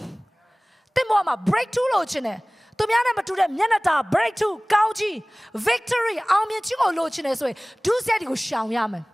တင်ဘွားမှာ breakthrough လို့ချင်တယ် သူများနဲ့မတူတဲ့မျက်နှာတာ breakthrough ကောင်းကြီး victory အောင်မြင်ခြင်းကိုလိုချင်တယ်ဆိုရင်ဒုစရိုက်တွေကိုရှောင်ရမယ်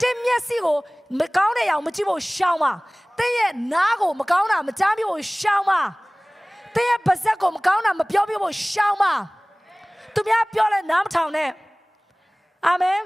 တင်မျက်စိကိုမကောင်းတဲ့အောင်မကြည့်ဖို့ရှောင်ပါတဲ့ရဲ့နားကိုမကောင်းတာမကြားပြဖို့ရှောင်ပါတဲ့ရဲ့ပါဇက်ကိုမကောင်းတာမပြောပြဖို့ရှောင်ပါသူများပြောလဲနားမထောင်နဲ့အာမင်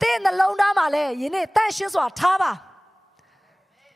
တဲ့နှလုံးသားမှာလဲယနေ့တန့်ရှင်းစွာထားပါ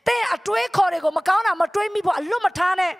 တဲ့အတွေးခေါ်တွေကိုမကောင်းတာမတွေးမိဖို့အလွတ်မထားနဲ့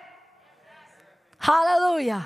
ဟာလေလုယာ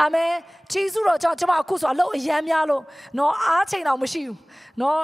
အာမင်ဂျေစုတော်ကြောင့်ကျွန်မအခုဆိုအလုပ်အယမ်းများလို့နော်အားချိန်တော့မရှိဘူးနော်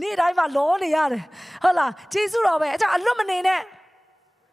နေ့တိုင်းမှာလောနေရတယ်ဟုတ်လားဂျေစုတော်ပဲအကြောင်းအလွတ်မနေနဲ့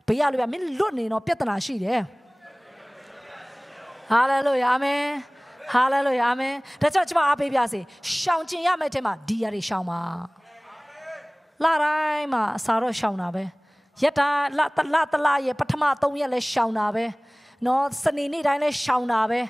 ဘေးရလို့ပြမင်းလွတ်နေတော့ပြဿနာရှိတယ်ဟာလေလုယာအာမင်ဟာလေလုယာအာမင်ဒါကြောင့်ကျွန်မအားပေးပြစေရှောင်ကျင်ရမယ့်အချိန်မှာဒီရတွေရှောင်ပါလာတိုင်းမှာအစာတော့ရှောင်တာပဲရတာလလတလာရဲ့ပထမ3ရက်လဲရှောင်တာပဲ နော်စနေနေ့တိုင်းလဲရှောင်တာပဲ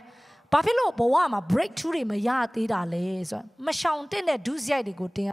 ဘာဖြစ်လို့ဘဝမှာ breakthrough တွေမရသေးတာလဲဆိုတော့မရှောင်တဲ့နဲ့ဒုစရိုက်တွေကိုတင်က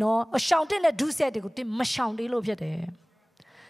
နော်ရှောင်တဲ့နဲ့ဒုစရိုက်တွေကိုတင်မရှောင်သေးလို့ဖြစ်တယ်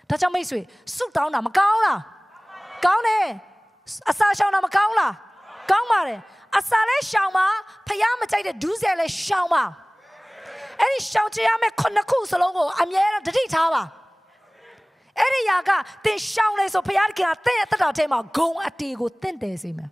ဒါကြောင့်မိတ်ဆွေစုတောင်းတာမကောင်းလားကောင်းတယ်အစာရှောင်တာမကောင်းလားကောင်းပါတယ်အစာလဲရှောင်ပါဖျားမကြိုက်တဲ့ဒုစရိုက်လဲရှောင်ပါအဲ့ဒီရှောင်ကြရမယ့်ခုနှစ်ခုစလုံးကိုအမြဲတမ်းတတိထားပါ အဲ့ဒီယာကသင်ရှောင်းလေဆိုဘုရားသခင်ကသင်ရဲ့တက်တာထဲမှာဂုံအတီကိုတင့်တယ်စေမယ်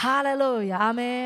ဟာလေလုယာအာမင်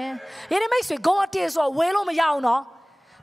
ယနေ့မိတ်ဆွေဂုံအတီဆိုဝဲလို့မရအောင်နော်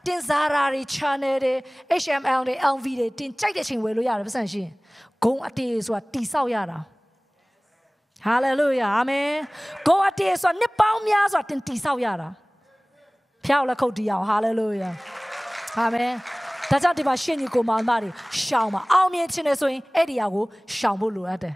တင်စားရာတွေ channel တွေ HML တွေ LV တွေတင်ကြိုက်တဲ့ချိန်ဝယ်လို့ရတယ်ပတ်စံရှင်ဂုံအတီဆိုတာတိဆောက်ရတာဟာလေလုယာအာမင်ဂုံအတီဆိုတာနှစ်ပေါင်းများစွာတင်တိဆောက်ရတာဖျောက်လက်ခုပ်တီအောင်ဟာလေလုယာအာမင် ဒါကြောင့်ဒီမှာရှင်ကြီးကိုမောင်မတွေရှောင်ပါအောင်မြင်ခြင်းနဲ့ဆိုရင်အဲ့ဒီအရာကိုရှောင်ဖို့လိုအပ်တယ်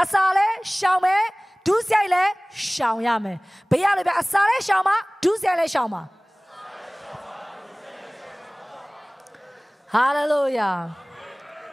အစာလဲရှောင်မယ်ဒုစရိုက်လဲရှောင်ရမယ်ဘေးရလည်းပဲအစာလဲရှောင်ပါဒုစရိုက်လဲရှောင်ပါဟာလေလုယာ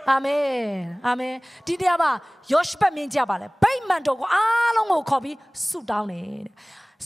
အာမင်အာမင်ဒီနေရာမှာယောရှပတ်မြင်ကြပါလေဗိမာန်တော်ကိုအားလုံးကိုခေါ်ပြီးဆုတောင်းတယ်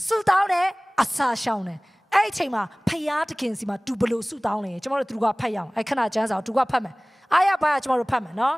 ဆုတောင်းတယ်အစာရှောင်တယ် အဲ့အချိန်မှာဖယားတခင်စီမှာသူဘလို့ဆုတောင်းလဲကျွန်တော်တို့သူကဖတ်ရအောင်အဲ့ခဏကျမ်းစာသူကဖတ်မယ်အားရပါရကျွန်တော်တို့ဖတ်မယ်နော်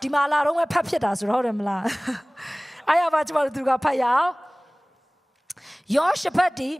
ဒီမှာလာတော့ပဲဖတ်ဖြစ်တာဆိုတော့ဟုတ်တယ်မလားအားရပါကျွန်တော်တို့သူကဖတ်ရအောင်ယောရှဖတ်ဒီ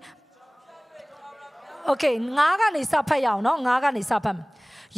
Okay ငါးကနေစဖတ်ရအောင်နော်ငါးကနေစဖတ်မယ်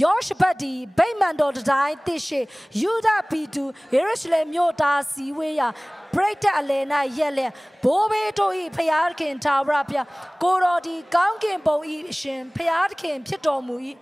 ယောရှဘတ်ဒီဗိမာန်တော်တိုင်းတရှိယူဒပီတူယေရုရှလင်မြို့သားစီဝေးရာပရိတ်အလယ်၌ရက်လက်ဘိုးဘေးတို့ဤဖျားခင်သာဝရဖျားကိုတော်ဒီကောင်းကင်ဘုံဤအရှင်ဖျားခင်ဖြစ်တော်မူ၏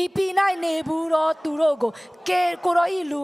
ဤပီ၌နေဘူးတော့သူတို့ကိုကဲကိုတော်ဤလူ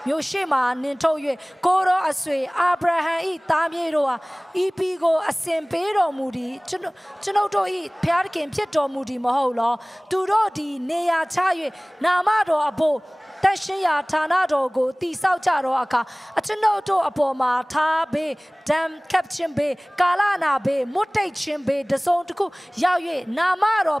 မြို့ရှိမှနင်ထုတ်၍ကိုရောအဆွေအာဗြဟံဤသားမြေတို့ဟာဤပီကိုအစဉ်ပေးတော်မူသည်ကျွန်ုပ်ကျွန်ုပ်တို့ဤဘုရားသခင်ဖြစ်တော်မူသည်မဟုတ်လောသူတို့ဒီနေရာချ၍နာမတော်အဖို့ တန်ရှင်းရာဌာနတော်ကိုတိဆောက်ကြတော့အခါအကျွန်ုပ်တို့အပေါ်မှာထားဘေးဒမ်ကပ်ချင်းဘေးကာလနာဘေးမွတ်တိတ်ချင်းဘေးတစုံတစ်ခုရောက်၍နာမတော်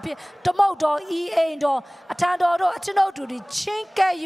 ဖြင့်တမုတ်တော်ဤအိမ်တော်အထံတော်တို့အကျွန်ုပ်တို့ဒီချင်းကဲ့၍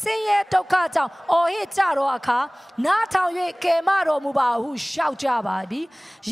ဆင်းရဲဒုက္ခကြောင့်အော်ဟစ်ကြတော့အခါနားထောင်၍ကယ်မတော်မူပါဟုရှောက်ကြပါပြီ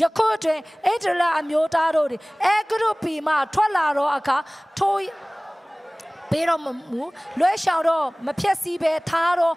ယခုတွင်အိဒလအမျိုးသားတို့သည်အဲဂရုပီမှထွက်လာတော့အခါထို ပေးတော့မမူလွဲရှောင်တော့မဖြက်စီးပဲထားတော့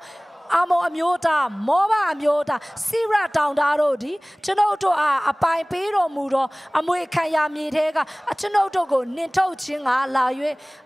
အမောအမျိုးသားမောဘအမျိုးသားစိရတောင်သားတို့ဒီကျွန်ုပ်တို့အားအပိုင်ပေးတော်မူသောအမွေခံရမြေထဲကအကျွန်ုပ်တို့ကိုနင်ထုတ်ခြင်းကလာ၍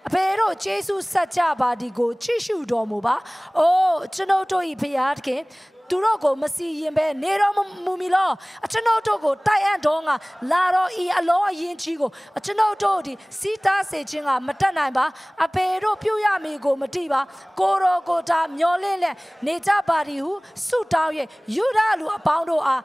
အဖေတို့ယေရှုဆက်ကြပါဒီကိုချစ်ရှုတော်မူပါ။အိုးကျွန်ုပ်တို့၏ဖခင်တခင် သူတို့ကိုမစီရင်ပဲနေတော့မူမီလောအကျွန်ုပ်တို့ကိုတိုက်အံ့တော်ငါလာတော့ဤအလောအရင်ကြီးကိုအကျွန်ုပ်တို့ဒီစီးတားစေခြင်းကမတက်နိုင်ပါအပေတို့ပြုတ်ရမည်ကိုမတိပါကိုရောကိုတာမျောလင့်လက်နေကြပါသည်ဟုဆုတောင်း၍ယူဒလူအပေါင်းတို့အား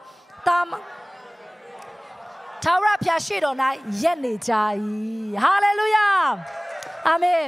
တာထာဝရဘုရားရှိတော်၌ရက်နေကြ၏ဟာလေလုယာအာမင်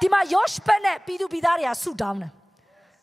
ဒီမှာယောရှပနဲ့ပြည်သူပြည်သားတွေကဆုတောင်းတယ်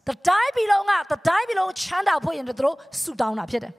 တတိုင်းပြည်လုံးကတတိုင်းပြည်လုံးချမ်းသာဖို့ရင်တို့ဆုတောင်းတာဖြစ်တယ်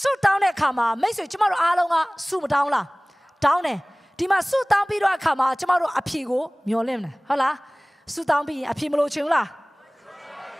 ဆုတောင်းတဲ့အခါမှာမိတ်ဆွေကျမတို့အားလုံးကဆုမတောင်းလားတောင်းတယ်ဒီမှာဆုတောင်းပြီးတော့အခါမှာကျမတို့အဖြေကိုမျှော်လင့်တယ်ဟုတ်လားဆုတောင်းပြီးရင်အဖြေမလို့ချင်ဘူးလား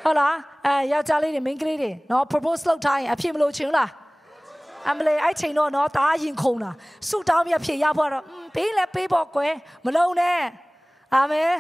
ဟုတ်လားအဲယောက်ျားလေးတွေမိန်းကလေးတွေနော် propose လုပ်ထားရင်အဖြေမလို့ချင်ဘူးလားအမလေးအဲ့ချိန်တော့နော်တားရင်ခုံတာဆုတောင်းပြီးအဖြေရဖို့တော့ပေးလဲပေးဖို့ကွယ်မလုံးနဲ့အာမင်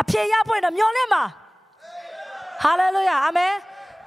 အဖြေရဖို့တော့မျှော်လင့်ပါ ဟာလေလုယာအာမင်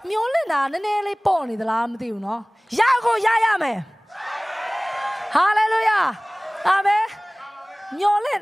မျောလင့်တာနည်းနည်းလေးပေါ့နေသလားမသိဘူးနော်ရကိုရရမယ်ဟာလေလုယာအာမင်မျောလင့်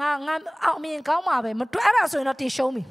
ငါငါအောင်မြင်ကောင်းပါပဲမတွေ့အဲ့ဒါဆိုရင်တော့တင်ရှုံးပြီ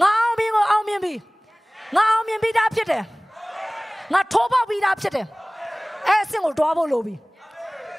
ငါအောင်မြင်ကိုအောင်မြင်ပြီငါအောင်မြင်ပြီးသားဖြစ်တယ်ငါထိုးပေါက်ပြီးသားဖြစ်တယ်အဲ့အဆင့်ကိုတွားဖို့လိုပြီ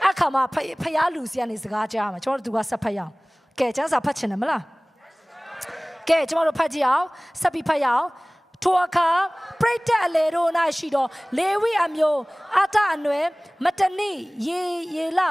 အခါမှာဖယားလူစီကနေစကားကြားမှာကျွန်တော်တို့ကဆက်ဖတ်ရအောင်ကဲကျမ်းစာဖတ်ချင်တယ်မလား ကဲကျမတို့ဖတ်ကြည့်အောင်ဆက်ပြီးဖတ်ရအောင်ထိုအခါပရိသတ်အလေတို့၌ရှိသောလေဝိအမျိုးအတအနွယ်မတနိရေရေလ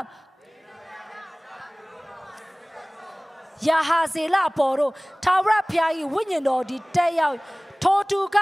ယာဟာဇေလပေါ်တို့ထာဝရဘုရား၏ဝိညာဉ်တော်ဒီတက်ရောက်ထိုသူက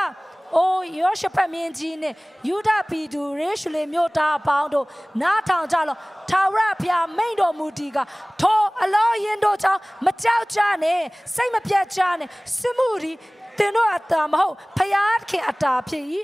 အိုယောရှဖတ်မင်းကြီးနဲ့ယူဒပြည်သူရေရှုလေမြို့သားအပေါင်းတို့နားထောင်ကြလောထာဝရဘုရားမိန်တော်မူဒီကထိုအလောရင်တို့ကြောင့်မကြောက်ကြနဲ့စိတ်မပြတ်ကြနဲ့စစ်မှုဒီတင်တို့အတာမဟုတ်ဖျားခင်အတာဖြစ်၏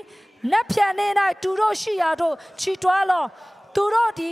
နတ်ဖြန်နေ၌သူတို့ရှိရာတို့ချီတွားလောသူတို့ဒီ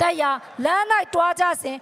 တရားလမ်း၌တွားကြစဉ်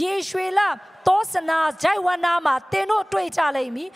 ယေရွှေလသောစနာဂျိုင်ဝနာမှာတင်တို့တွေ့ကြလိမ့်မည်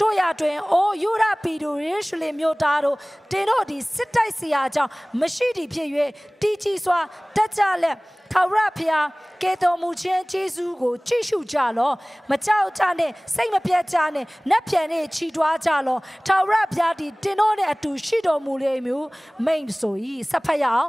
တို့ရတွင်အိုယူရပီတို့ယေရှုလေမြို့သားတို့တင်တို့ဒီစစ်တိုက်စရာကြောင့်မရှိသည်ဖြစ်၍တီကြီးစွာတက်ကြလက်ထာဝရဘုရားကဲတော်မူခြင်းကျေးဇူးကိုကြည့်ရှုကြလောမကြောက်ကြနဲ့စိတ်မပြတ်ကြနဲ့နတ်ပြန်နဲ့ချီတွားကြလောထာဝရဘုရားဒီတင်တို့နဲ့အတူရှိတော်မူလေမျိုးမိန်ဆို၏ဆက်ဖတ်ရအောင်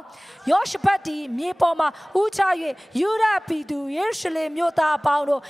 ယောရှဖတ်ဒီမြေပေါ်မှာဦးချ၍ယူရပီသူယေရှုလေမြို့သားအပေါင်းတို့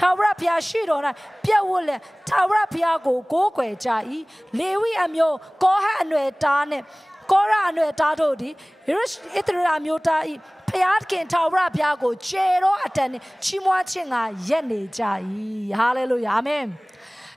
ထာဝရဘုရားရှိတော်၌ပြတ်ဝတ်လက်ထာဝရဘုရားကိုကိုးကွယ်ကြ၏လေဝိအမျိုးကောဟတ်အနွယ်သားနှင့်ကောရအနွယ်သားတို့သည်ယေရုရှဣသရေလမျိုးသား၏ဖျားခင်ထာဝရဘုရားကိုခြေတော်အတန်နဲ့ချီးမွမ်းခြင်းကရက်နေကြ၏ဟာလေလုယာအာမင်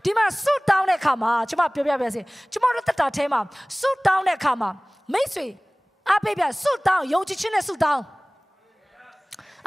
ဒီမှာစွတ်တောင်းတဲ့အခါမှာကျွန်မပြောပြပြစီကျွန်မတို့တက်တာထဲမှာစွတ်တောင်းတဲ့အခါမှာမိတ်ဆွေအပိပြစွတ်တောင်းယုံကြည်ခြင်းနဲ့စွတ်တောင်း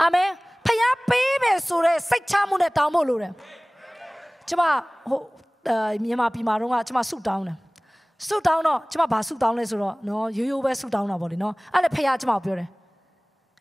အာမင် ဖျားပေးမယ်ဆိုတဲ့စိတ်ချမှုနဲ့တောင်းဖို့လိုတယ်ကျမဟိုမြန်မာပြည်မှာတော့ကကျမဆုတောင်းတယ်ဆုတောင်းတော့ကျမဘာဆုတောင်းလဲဆိုတော့နော်ရိုးရိုးပဲဆုတောင်းတာပေါ့လေနော်အဲ့လေဖခင်ကျမပြောတယ်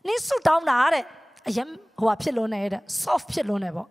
နင်းဆုတောင်းတာတဲ့အရင်ဟိုဟာဖြစ်လွန်းနေတဲ့ soft ဖြစ်လွန်းနေပေါ့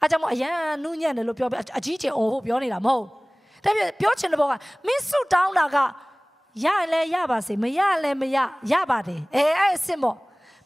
အားကြောင့်မအရင်နူးညံ့တယ်လို့ပြောပြအကြီးကျယ်အောင်ဟုတ်ပြောနေတာမဟုတ်ဒါပြပြောချင်တဲ့ဘောကမင်းဆုတောင်းတာကရရင်လည်းရပါစေမရရင်လည်းမရရပါတယ်အဲအဲ့အစ်စ်ပေါ့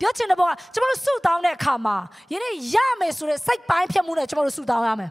ပြောချင်တဲ့ဘောကကျမတို့ဆုတောင်းတဲ့အခါမှာယနေ့ရမယ်ဆိုတဲ့စိတ်ပိုင်းဖြတ်မှုနဲ့ကျမတို့ဆုတောင်းရမယ်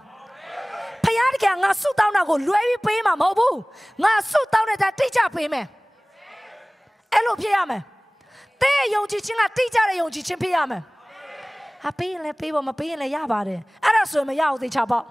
ဖယားတကယ်ငါဆုတောင်းတာကိုလွဲပြီးပေးမှာမဟုတ်ဘူးငါဆုတောင်းတဲ့တိတ်ကြပေးမယ်အဲ့လိုဖြစ်ရမယ်တဲ့ယုံကြည်ခြင်းကတိတ်ကြတဲ့ယုံကြည်ခြင်းဖြစ်ရမယ်ဟာပေးရင်လည်းပေးပါမပေးရင်လည်းရပါတယ်အဲ့ဒါဆိုရင်မရဘူးသေချာပေါ့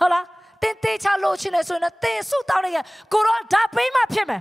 ဟုတ်လားတင်သေချာလို့ချင်းနေဆိုရင်တင်ဆုတောင်းနေရကိုရောဒါပေးမှဖြစ်မယ်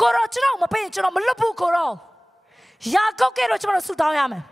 ကိုရောကျွန်တော်မပေးရင်ကျွန်တော်မလွတ်ဘူးကိုရော ယာကုပ်ကဲတော့ကျွန်တော်ဆုတောင်းရမယ်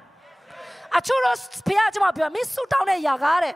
အချို့တော့ဘုရားကျွန်မပြောမင်းဆုတောင်းတဲ့ယာကားတဲ့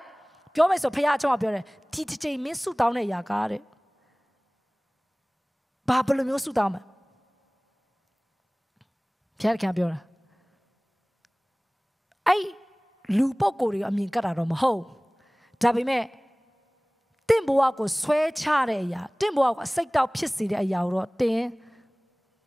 ပြောမယ်ဆိုဖခင်ကျွန်မပြောတယ်ဒီတစ်ချိန်မင်းဆုတောင်းတဲ့ຢာကားတဲ့ဘာဘယ်လိုမျိုးဆုတောင်းမလဲဖခင်ခင်ပြောတာအဲ့လူပုဂ္ဂိုလ်တွေအမြင်ကတ်တာတော့မဟုတ်ဒါပေမဲ့တင့်ဘဝကိုဆွဲချတဲ့အရာတင့်ဘဝကိုအစိတ်တောက်ဖြစ်စေတဲ့အရာကိုတော့တင်း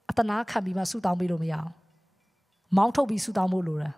အတနာခံပြီးမှဆူတောင်းပေးလို့မရအောင် မောင်းထုတ်ပြီးဆူတောင်းဖို့လိုတယ်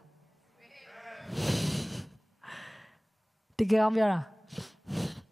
တကယ်အောင်ပြောတာ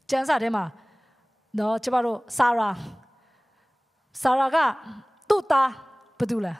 ကျန်းစာထဲမှာနော်ကျမတို့ဆာရာဆာရာကသူ့သားဘာတူလဲ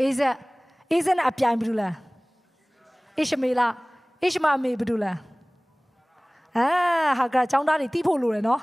အေးဇက်အေးဇက်နဲ့အပြိုင်ဘာတူလဲဣရှမေလဣရှမာမေဘာတူလဲအာဟာဂရာចောင်းသားတွေတီးဖို့လိုတယ်နော်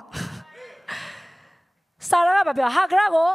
ဆာရာကဘာပြောဟာဂရာကို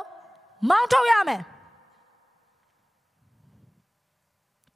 မောင်းထုတ်ရမယ်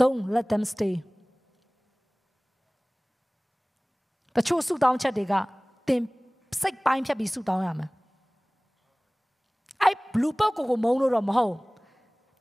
Don't let them stay တချို့ဆူတောင်းချက်တွေကတင်စိတ်ပိုင်းဖြတ်ပြီးဆူတောင်းရမယ်အဲ့လူပုတ်ကိုကိုမုန်းလို့တော့မဟုတ်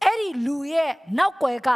အဲ့ဒီလူရဲ့နောက်ွယ်က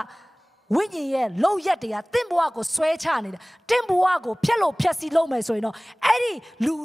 ဝိညာဉ်ရဲ့လုံရက်တွေကတင့်ဘဝကိုဆွဲချနေတာတင့်ဘဝကိုဖျက်လို့ဖျက်စီးလုပ်မယ်ဆိုရင်တော့အဲ့ဒီလူ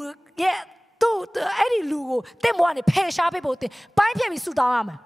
ရဲ့သူ့အဲ့ဒီလူကိုတင့်ဘဝနဲ့ဖယ်ရှားပေးဖို့တင်ပိုင်းဖြတ်ပြီးဆူတောင်းရမယ်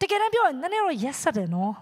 တကယ်တမ်းပြောရင်နည်းနည်းတော့ရက်ဆက်တယ်နော်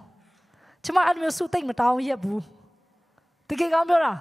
ကျမအဲ့လိုမျိုးဆူသိမ့်မတောင်းရက်ဘူးတကယ်ကောင်းပြောတာ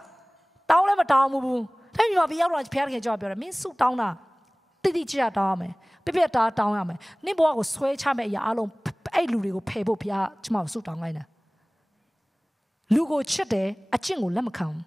တောင်းလည်းမတောင်းဘူးအဲ့ဒီမှာဘီရောက်တော့ဖះခင်ကြောက်ပြောတယ်မင်းဆူတောင်းတာတိတိကျကျတောင်းရမယ်ပြပြတာတောင်းရမယ်နင့်ဘဝကိုဆွဲချမဲ့အရာအလုံးအဲ့လူတွေကိုဖယ်ဖို့ဘုရားကျမကိုဆုတောင်းလိုက်တာလူကိုချစ်တယ်အကျင့်ကိုလက်မခံဘူး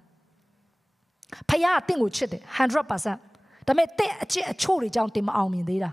ဖခင်ကတင့်ကိုချစ်တယ်100%ဒါပေမဲ့တင့်အကျင့်အချို့တွေကြောင့်တင်မအောင်မြင်သေးတာ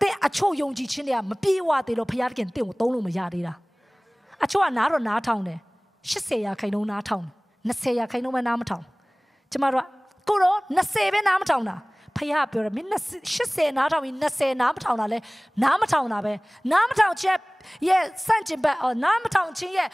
တင့်အချို့ယုံကြည်ခြင်းတွေကမပြေဝသေးလို့ဖခင်တင့်ကိုသုံးလို့မရသေးတာ အချို့ကနားတော့နားထောင်တယ်80ရာခိုင်နှုန်းနားထောင်တယ်20ရာခိုင်နှုန်းပဲနားမထောင်ကျမတို့ကကိုတော့20ပဲနားမထောင်တာဖခင်ပြောတယ်မင်း80နားထောင်ပြီး20နားမထောင်တာလဲနားမထောင်တာပဲနားမထောင်ချက်ရဲ့စန့်ကျင်ဘက်အော်နားမထောင်ခြင်းရဲ့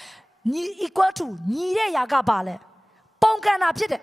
ညီ equal to ညီတဲ့ຢာကပါလဲပုံကန်တာဖြစ်တယ်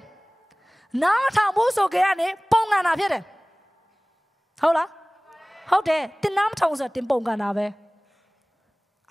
နားမထောင်ဖို့ဆိုကြကနေပုံကန်တာဖြစ်တယ်ဟုတ်လားဟုတ်တယ်တင်နားမထောင်ဆိုတင်ပုံကန်တာပဲ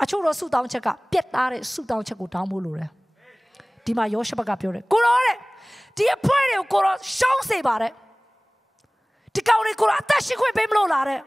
အချို့တော့ဆူတောင်းချက်ကပြက်သားတဲ့ဆူတောင်းချက်ကိုတောင်းဖို့လိုတယ်ဒီမှာယောရှဘကပြောတယ်ကိုရောတဲ့ဒီအဖွဲတွေကိုကိုရောရှောင်းစေပါတဲ့ဒီကောင်တွေကိုအသက်ရှိခွင့်ပေးမလို့လားတဲ့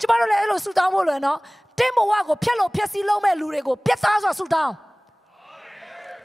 ကျမတို့လည်းအဲ့လိုဆူတောင်းဖို့လွယ်နော်တင်းဘဝကိုဖျက်လို့ဖျက်ဆီးလုံးမဲ့လူတွေကိုပြတ်သားစွာဆူတောင်း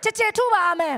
ချစ်ချစ်ထူပါအာမင်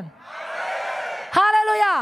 ဟာလေလုယာ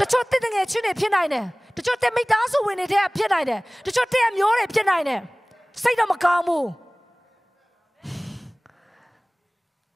တချို့တည်ငယ်ချင်းတွေဖြစ်နိုင်တယ်တချို့တဲ့မိသားစုဝင်တွေတဲ့ဖြစ်နိုင်တယ်တချို့တဲ့မျိုးတွေဖြစ်နိုင်တယ် စိတ်တော့မကောင်းဘူး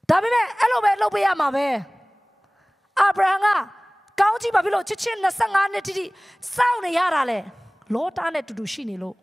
ဒါပေမဲ့အဲ့လိုပဲလုပ်ပေးရမှာပဲအာဗြဟံကကောင်းကြီးဘာဖြစ်လို့ချစ်ချင်း25နှစ်တိတိစောင့်နေရတာလဲလောတာနဲ့တူတူရှိနေလို့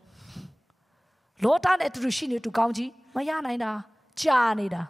လောတာနဲ့တူတူရှိနေတူကောင်းကြီးမရနိုင်တာကြာနေတာ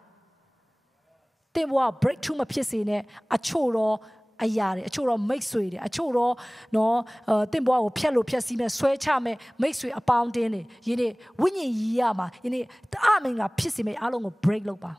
တင်ဘဝ breakthrough မဖြစ်စေနဲ့အချို့တော့ အရာတွေအချို့တော့မိတ်ဆွေတွေအချို့တော့နော်အဲတင့်ဘွားကိုဖျက်လို့ဖျက်စီးမဲ့ဆွဲချမဲ့မိတ်ဆွေအပေါင်းတင်းတွေယနေ့ဝိညာဉ်ကြီးရမှာယနေ့အမင်္ဂလာဖြစ်စီမဲ့အားလုံးကို break လုပ်ပါ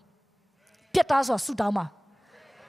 ပြတ်သားစွာဆူတောင်းပါ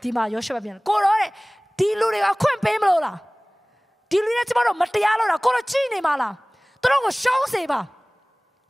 ဒီမှာယောရှုပြန်ကိုရောတဲ့ဒီလူတွေအခွင့်ပေးမလို့လားဒီလူတွေကျမတို့မတရားလို့လားကိုရောကြည့်နေမှာလားသူတို့ကိုရှုံးစေပါ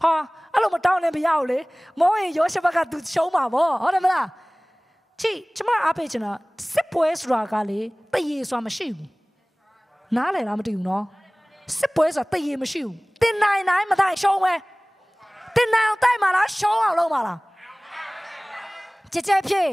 ဟာအဲ့လိုမတောင်းလည်းမရဘူးလေမောရင်ယောရှုကသူရှုံးမှာဗောဟုတ်တယ်မလား ကြည့်ကျမအားပေးချင်တာစစ်ပွဲဆိုတာကလေတရေဆိုတာမရှိဘူးနားလည်လားမသိဘူးနော်စစ်ပွဲဆိုတာတရေမရှိဘူးတင်နိုင်နိုင်မတိုင်းရှုံးပဲတင်နိုင်အောင်တိုက်မှာလားရှုံးအောင်လုပ်မှာလားကြကြဖြေ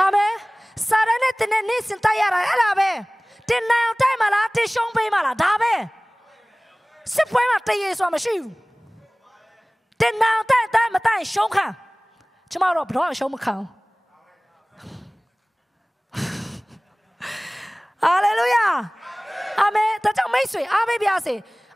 အာမင်စာရနဲ့တင်နဲ့နေစင်တိုက်ရတာအဲ့ဒါပဲတင်နိုင်အောင်တိုက်မှာလားတင်ရှုံးပေးမှာလားဒါပဲစစ်ပွဲမှာတရေဆိုတာမရှိဘူးတင်နိုင်အောင်တိုက်တိုက်မတိုက်ရှုံးခံကျမတို့ဘယ်တော့ရှုံးမခံဘူး ဟာလေလုယာအာမင်ဒါကြောင့်မိတ်ဆွေအားပေးပါစေ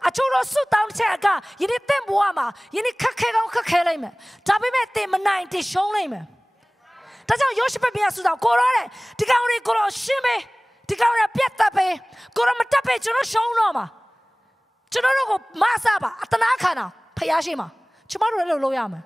အချို့တော့ဆုတောင်းချက်ကယနေ့တင့်ဘဝမှာယနေ့ခက်ခဲကောင်းခက်ခဲလိုက်မယ်ဒါပေမဲ့တင်မနိုင်တင်ရှုံးလိုက်မယ်ဒါကြောင့်ယောရှုဘပြန်ဆုတောင်းကိုရောတဲ့ဒီကောင်တွေကိုရောရှင်းပေးဒီကောင်ရပြတ်တတ်ပေးကိုရောမတတ်ပေးကျွန်တော်ရှုံးတော့မှာကျွန်တော်တို့ကိုမဆပါအတနာခံတာဖျားရှိမှာကျမတို့လည်းလုပ်ရမယ်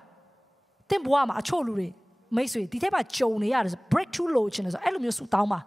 တင့်ဘဝမှာအချို့လူတွေမိတ်ဆွေဒီထက်မှကြုံနေရတယ် breakthrough လို့ချင်တယ်ဆိုအဲ့လိုမျိုးဆုတောင်းပါ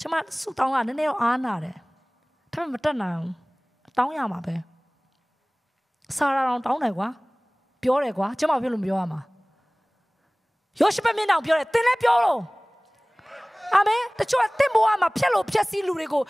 ကျမဆူတောင်းကနည်းနည်းတော့အားနာတယ်ဒါပေမဲ့မတက်နိုင်ဘူးတောင်းရမှာပဲဆာရာတော်တောင်းတယ်ကွာပြောတယ်ကွာကျမပြောလို့မပြောရမှာယောရှုဘမင်းတော်ပြောတယ်သင်လည်းပြောလို့အာမင်တချို့ကတင့်ဘဝမှာဖြက်လို့ဖြက်စီးလူတွေကို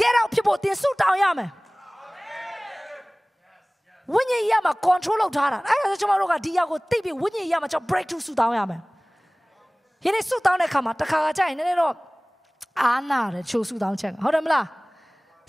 get out ဖြစ်ဖို့တင်ဆုတောင်းရမယ်ဝိညာဉ်ရမှာ control လုပ်ထားတာအဲ့ဒါဆိုကျွန်တော်တို့ကဒီရောက်ကိုသိပြီးဝိညာဉ်ရမှာကျွန်တော် breakthrough ဆုတောင်းရမယ်ယနေ့ဆုတောင်းတဲ့အခါမှာတစ်ခါကကြာရင်နည်းနည်းတော့ အာနာတယ်ချိုးဆုတောင်းချက်ဟုတ်တယ်မလား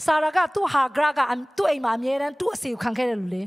ဆာရာကသူ့ဟာဂရကသူ့အိမ်မှာအမြဲတမ်းသူ့အစီကိုခံခဲ့တယ်လို့လေ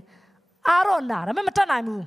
အားတော့နာဒါပေမဲ့မတတ်နိုင်ဘူး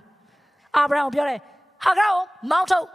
အာဗြဟံကိုပြောတယ်ဟာဂရကိုမောင်းထုတ်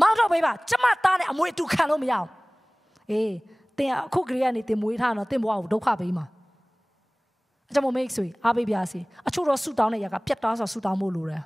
မောင်းထုတ်ပေးပါကျမသားနဲ့အမွေတူခံလို့မရအောင်အေးတင်အခုကလေးကနေတင်မွေးထားတော့တင်ဘဝကိုဒုက္ခပေးမှာအကြောင်းမိတ်ဆွေအားပေးပါစေအချို့တော့ဆူတောင်းတဲ့ຢာကပြတ်သားစွာဆူတောင်းဖို့လိုတယ်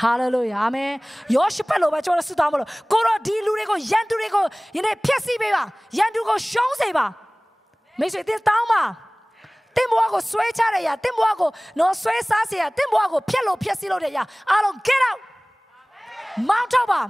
ဟာလေလုယာအာမင်ယောရှုဖတ်လို့ပဲကျွန်တော်ဆူတောင်းမလို့ကိုတော့ဒီလူတွေကိုယန်သူတွေကိုယနေ့ဖျက်ဆီးပေးပါယန်သူကိုရှုံးစေပါမိတ်ဆွေတင်တောင်းပါတင်ဘွားကိုဆွဲချတဲ့ຢာတင်ဘွားကိုနော်ဆွဲစားစေရတင်ဘွားကိုဖျက်လို့ဖျက်ဆီးလို့တဲ့ຢာအားလုံး get out မောင်းတော့ပါ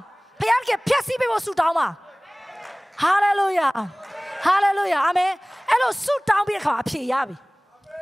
ဘုရားကဖျက်ဆီးပေးဖို့ဆူတောင်းပါဟာလေလုယာဟာလေလုယာအာမင်အဲ့လိုဆူတောင်းပြီးတဲ့အခါအဖြေရပြီ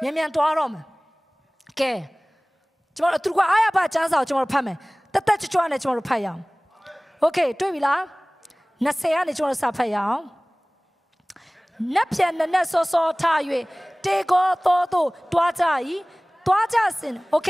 မြန်မြန်တွားတော့မယ်ကဲ ကျွန်တော်တို့သူကအားရပါကျမ်းစာကိုကျွန်တော်တို့ဖတ်မယ်တက်တက်ကြွကြွနဲ့ကျွန်တော်တို့ဖတ်ရအောင်โอเคတွေ့ပြီလား20ကနေကျွန်တော်တို့စဖတ်ရအောင်နက်ပြန်နဲ့နဲ့စောစောထား၍တေကောသောတို့တွားကြ၏တွားကြစင်โอเค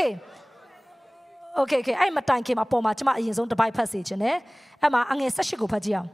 โอเคโอเคအဲ့မတိုင်ခင်မှာပေါ်မှာကျွန်မအရင်ဆုံးတစ်ပိုက်ဖတ်စီခြင်းနဲ့အဲ့မှာအငယ်18ကိုဖတ်ကြည့်အောင်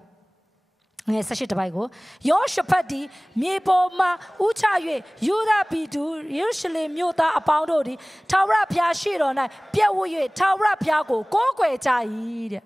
ငယ်ဆက်ရှိတစ်ပိုက်ကိုယောရှဖတ်ဒီမြေပေါ်မှာဥချ၍ယူဒပြည်သူယေရုရှလင်မြို့သားအပေါင်းတို့သည်ထာဝရဘုရားရှိတော်၌ပြည့်ဝ၍ထာဝရဘုရားကိုကိုးကွယ်ကြ၏တဲ့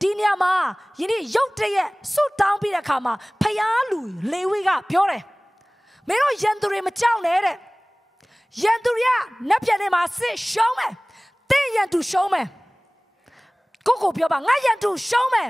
ဒီနေရာမှာယနေ့ရုတ်တရက်ဆွတ်တောင်းပြီးတဲ့အခါမှာဖျားလူလေဝိကပြောတယ်မင်းတို့ယန်သူတွေမကြောက်နဲ့တဲ့ယန်သူတွေကနက်ပြန်နေမှာစစ်ရှုံးမယ်တဲ့ယန်သူရှုံးမယ်ကိုကိုပြောပါငါယန်သူရှုံးမယ်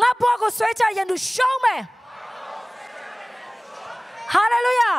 ငါဘွားကိုဆွဲချရန်သူရှုံးမယ်ဟာလေလုယာ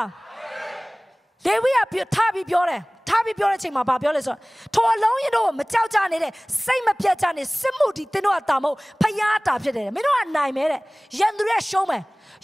လေဝိယပြထားပြီးပြောတယ်ထားပြီးပြောတဲ့အချိန်မှာဗာပြောလဲဆိုတော့ထိုအလုံးရင်တို့မကြောက်ကြနဲ့တဲ့စိတ်မပြတ်ကြနဲ့စစ်မှုဒီတင်းတို့ကတာမဟုတ်ဖျားတာဖြစ်တယ်မင်းတို့ကနိုင်မဲတဲ့ရန်သူရဲ့ရှုံးမယ်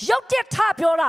ရုတ်တက်ထားပြောတာ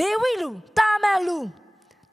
လေဝိလူတာမန်လူ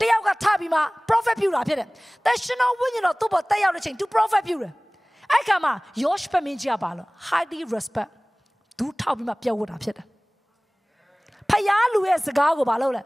တယောက်ကထပြီးမှ prophet ပြုတာဖြစ်တယ်။แต่ရှင်တော်ဝိညာဉ်တော်သူ့ဘောတက်ရောက်တဲ့ချိန် तू prophet ပြုတယ်။အဲ့ခါမှာ Yosh ဖမင်းကြီးကပါလို့ highly respect ဒူးထောက်ပြီးမှပြတ်ဝတ်တာဖြစ်တယ်ဖယားလူရဲ့စကားကိုမလုပ်လဲ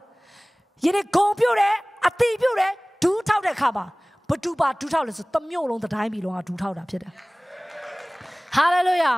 ယနေ့ဂုံပြုတ်တယ်အတိပြုတ်တယ်ဒူးထောက်တဲ့ခါမှာဘဒူပါဒူးထောက်လဲဆိုတမျိုးလုံးတိုင်းပြည်လုံးကဒူးထောက်တာဖြစ်တယ်ဟာလေလုယာ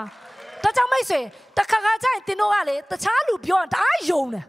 တကြောင်မိတ်ဆွေတခါခါကျရင်တင်းတို့ကလေတခြားလူပြောရင်တအားယုံတယ်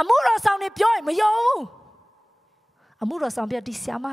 အမှုတော်ဆောင်နေပြောရင်မယုံဘူးအမှုတော်ဆောင်ပြဒီဆ iam မ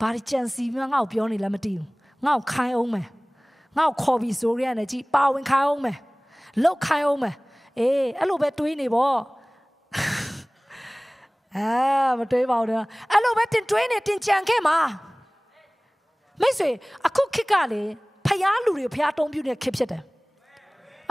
ဘာကြံစီမငါ့ကိုပြောနေလဲမသိဘူးငါ့ကိုခိုင်းအောင်မယ် ငါ့ကိုခေါ်ပြီးဆိုရရတယ်ကြည်ပါဝင်ခိုင်းအောင်မယ်လောက်ခိုင်းအောင်မယ်အေးအဲ့လိုပဲတွေးနေပေါ့အာမတွေးပါဘူးတော့အဲ့လိုပဲတင်တွေးနေတင်ကြံခဲ့မှာမိတ်ဆွေအခုခေတ်ကလေဖျားလူတွေဖျားတုံးပြနေတဲ့ခေတ်ဖြစ်တယ်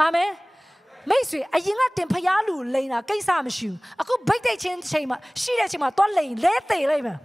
အာမင်မိတ်ဆွေအရင်ကတင်ဖျားလူလိန်တာကိစ္စမရှိဘူးအခုဗိတ်တိတ်ချင်းချိန်မှာရှိတဲ့ချိန်မှာသွားလိန်လဲသေးလိုက်မယ်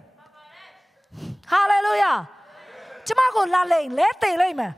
ဟာလေလုယာကျမကိုလာလိန်လဲသေးလိုက်မယ်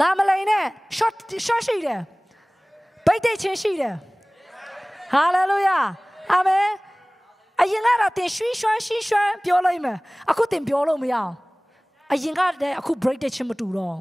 လာမလိန်နဲ့ short short ရှိတယ်ဗိတ်တိတ်ချင်းရှိတယ်ဟာလေလုယာအာမင်အရင်ကတော့တင်ရွှေရွှမ်းရှိရွှမ်းပြောလိုက်မယ်အခုတင်ပြောလို့မရအောင်အရင်ကတည်းအခု break တဲ့ချင်းမတူတော့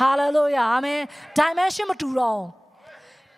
ဟာလေလုယာအာမင် dimension မတူတော့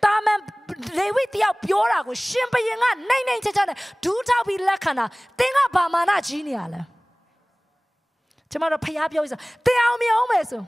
တာမန်လေဝိတယောက်ပြောတာကိုရှင်ဘရင်ကနိုင်နိုင်ချာချာနဲ့ဒူးထောက်ပြီးလက်ခံတာတင်းကဘာမာနကြီးနေရလဲကျမတို့ဖျားပြောဆိုတင်းအောင်မြောင်းမယ်ဆို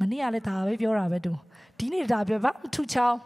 မနေ့ကလည်းဒါပဲပြောတာပဲတူဒီနေ့ဒါပြောဘာမထူချောင်း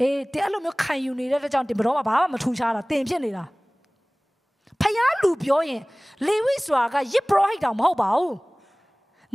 အေးတင်အဲ့လိုမျိုးခံယူနေတဲ့တဲ့ကြောင့်တင်ဘတော်မှာဘာမှမထူချားတာတင်ဖြစ်နေတာဖယားလူပြောရင်လေဝိစွာကရစ်ပရောဟိတ်တောင်မဟုတ်ပါဘူး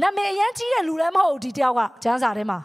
နာမည်အရန်ကြီးတဲ့လူလည်းမဟုတ်ဒီတယောက်ကကျမ်းစာထဲမှာ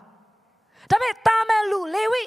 ဒါပေမဲ့တာမန်လူလေဝိ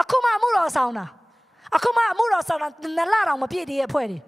အခုမှအမှုတော်ဆောင်တာအခုမှအမှုတော်ဆောင်တာနလတောင်မပြည့်သေးရဲ့အဖွဲ့တွေ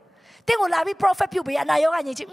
တင်းကိုလာပြီး prophet ပြုတ်ပေးအနာရောဂါညင်ချင်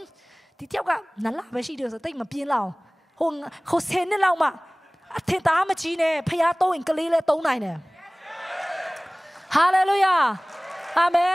ဒီတယောက်ကနလပဲရှိတယ်ဆိုတိတ်မပြင်းလောက် ဟိုဟိုဆယ်နှစ်လောက်မှအထင်သားမကြီးနဲ့ဖခင်သုံးရင်ကလေးလည်းသုံးနိုင်တယ်ဟာလေလုယာအာမင်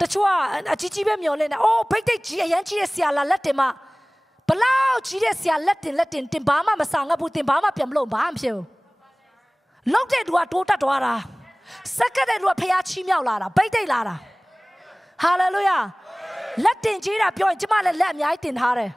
တချို့ကအကြီးကြီးပဲမျောလင့်တယ်အိုးဘိတ်တိတ်ကြီးအရန်ကြီးတဲ့ဆရာလာလက်တင်မဘလောက်ကြီးတဲ့ဆရာလက်တင်လက်တင်တင်ဘာမှမဆာငတ်ဘူးတင်ဘာမှပြန်မလို့ဘာမှမဖြစ်ဘူးလောက်တဲ့သူကတိုးတက်သွားတာစက္ကတဲ့သူကဖះချီးမြောက်လာတာဘိတ်တိတ်လာတာဟာလေလုယာလက်တင်ကြီးတာပြောရင်ကျမလည်းလက်အများကြီးတင်ထားတယ်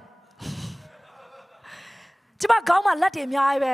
ကျမခေါင်းမှာလက်တွေအများကြီးပဲ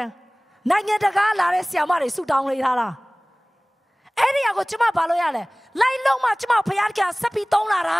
နိုင်ငံတကာလာတဲ့ဆရာမတွေဆူတောင်းလေးထားတာအဲ့ဒီအကိုကျမဘာလို့ရလဲလိုက်လုံးမှကျမဖရားကဆက်ပြီးသုံးလာတာ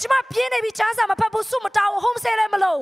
ကျမပြင်းနေပြီချမ်းစာမဖတ်ဘူးစုမတောင်း home stay လည်းမလုပ်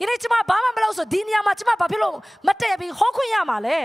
ယနေ့ကျမဘာမှမလုပ်ဆိုဒီနေရာမှာကျမဘာဖြစ်လို့မတည့်ပြီးဟောခွင့်ရမှာလဲ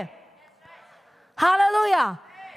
hallelujah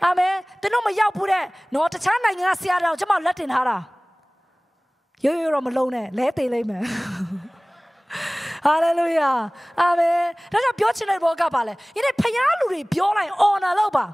အာမင်ကျွန်တော်မရောက်ဘူးတဲ့နော်တခြားနိုင်ငံကဆရာတော်ကျမလက်တင်ထားတာရိုးရိုးတော့မလုံးနဲ့လဲသေးလိမ့်မယ် ဟာလေလုယာအာမင်ဒါကြောင့်ပြောချင်တဲ့ဘောကပါလေဒီနေ့ဖခင်လူတွေပြောလိုက် honor လုပ်ပါ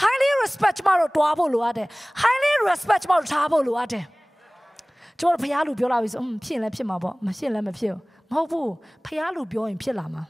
highly respect ကျမတို့တွားဖို့လိုအပ်တယ် highly respect ကျမတို့ထားဖို့လိုအပ်တယ်ကျမတို့ဖခင်လူပြောလာပြီဆိုอืมဖြစ်လည်းဖြစ်မှာပေါ့မဖြစ်လည်းမဖြစ်ဘူးမဟုတ်ဘူးဖခင်လူပြောရင်ဖြစ်လာမှာ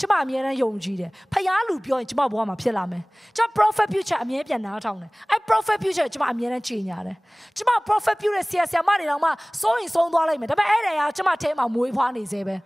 ကျမအမြဲတမ်းယုံကြည်တယ်ဖခင်လူပြောရင်ကျမဘဝမှာဖြစ်လာမယ်ကျမ prophet future အမြဲပြန်နားထောင်တယ်အဲ prophet future ကျမအမြဲတမ်းကြည်ညာတယ်ကျမ prophet future ဆရာဆရာမတွေတော့မှစိုးရင်ဆုံးသွားလိုက်မယ်ဒါပေမဲ့အဲ့ဒါကကျမထဲမှာမွေးဖွားနေသေးပဲ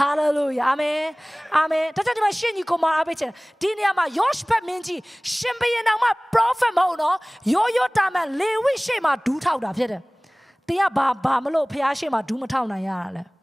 Hallelujah. Amen. Amen. ဒါကြောင့်ဒီမှာရှင်ကြီးကိုမအားပေးချင်ဒီနေရာမှာယောရှဖက်မင်းကြီးရှင်ဘုရင်တော်မှာ prophet မဟုတ်တော့ယောယောတာမန်လေဝိရှေ့မှာဒူးထောက်တာဖြစ်တယ်။တင်းကဘာဘာမလို့ဖះရှေ့မှာဒူးမထောက်နိုင်ရတာလဲ။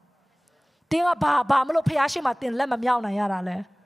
တင်းကဘာဘာမလို့ဖះရှေ့မှာတင်လက်မမြောက်နိုင်ရတာလဲ။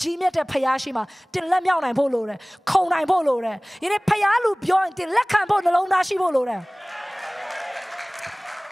ကြီးမြတ်တဲ့ဖះရှိမှာတင်လက်မြောက်နိုင်ဖို့လိုတယ်ခုံနိုင်ဖို့လိုတယ်ဒီနေ့ဖះလူပြောရင်တင်လက်ခံဖို့နှလုံးသားရှိဖို့လိုတယ်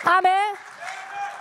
အာမင်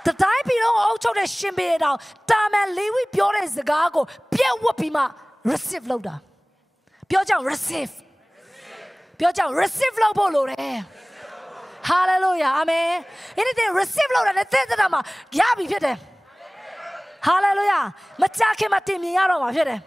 တတိုင်းပြည်လုံးအုပ်ချုပ်တဲ့ရှင်ပေတော်တာမန်လေးဝိပြောတဲ့စကားကိုပြက်ဝတ်ပြီးမှ receive လုပ်တာပြောကြအောင် receive ပြောကြအောင် receive လုပ်ဖို့လိုတယ် hallelujah amen anything receive လုပ်တာနဲ့သင်တဲ့မှာရပြီဖြစ်တယ် hallelujah မကြခင်မှာတင်မြင်ရတော့မှာဖြစ်တယ်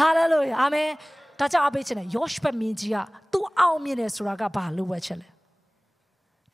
hallelujah amen ဒါကြောင့်အပေးချင်တယ်ယောရှဖက်မင်းကြီးကသူအောင်မြင်တယ်ဆိုတာကဘာလို့ဝဲချက်လဲ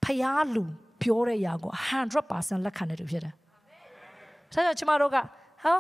ဖျားလူပြောတဲ့အရာကို100%လက်ခံတဲ့သူဖြစ်တယ်။ဒါကြောင့်ကျမတို့ကဟာ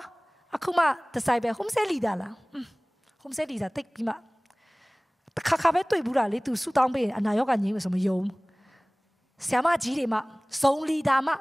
အခုမှ disciple home say leader လား home say leader တိတ်ပြီးမှတခါခါပဲတွေ့ဘူးတာလေသူဆူတောင်းပေးရင်အနာရောဂါငြိမ်းမယ်ဆိုမယုံဆ iam မကြီးတွေမှဇုံ leader မှ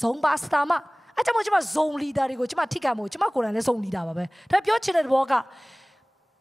ဇုံပါစတာမှ အဲကြောင့်မို့ကျမဇုံ leader တွေကိုကျမထိကံမို့ကျမကိုယ်တိုင်လည်းဇုံ leader ပါပဲဒါပြောချင်တဲ့ဘောက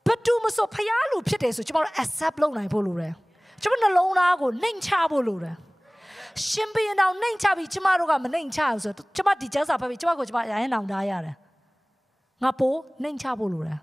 ဘတူမဆိုဖျားလူဖြစ်တယ်ဆိုကျမတို့ accept လုပ်နိုင်ဖို့လိုတယ်ကျမနှလုံးသားကိုနှိမ်ချဖို့လိုတယ်ရှင်ဘရင်တော်နှိမ်ချပြီးကျမတို့ကမနှိမ်ချဘူးဆိုတော့ကျမဒီကျမ်းစာဖတ်ပြီးကျမကိုကျမရရင်နောင်ထားရတယ်ငါပိုးနှိမ်ချဖို့လိုတယ်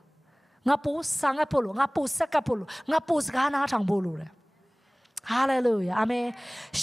ငါပိုးဆာငတ်ဖို့လိုငါပိုးဆက်ကပ်ဖို့လိုငါပိုးစကားနားထောင်ဖို့လိုတယ် ဟာလေလုယာအာမင်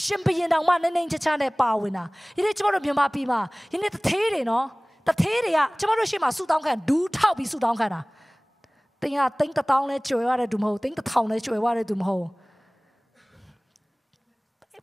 ရှင်ဘရင်တော်မှနှိမ့်နှိမ့်ချချနဲ့ပါဝင်တာဒီနေ့ကျမတို့မြန်မာပြည်မှာဒီနေ့တသေးတွေနော်တသေးတွေကကျမတို့ရှေ့မှာဆူတောင်းခံဒူးထောက်ပြီးဆူတောင်းခံတာတင်ကတိန်းတထောင်လဲကျွယ်ရတဲ့သူမဟုတ်တိန်းတထောင်လဲကျွယ်ရတဲ့သူမဟုတ်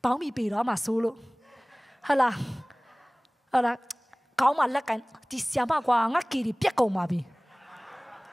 ပေါင်းပြီးပေတော့မှဆိုးလို့ဟလာဟလာကောင်းမှလက်ကန်ဒီဆီယမကွာငါကီဒီပြက်ကုန်ပါပြီ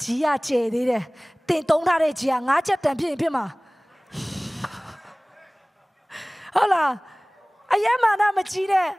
ကြီးရကျဲသေးတယ်တင်တုံးထားတဲ့ကြီးကငါးချက်တန်ဖြစ်ရင်ဖြစ်မှာ ဟုတ်လားအယမနာမကြီးတဲ့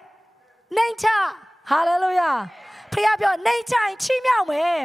နှိမ်ချဟာလေလုယာဖခင်ပြောနှိမ်ချရင်ချီးမြှောက်မယ်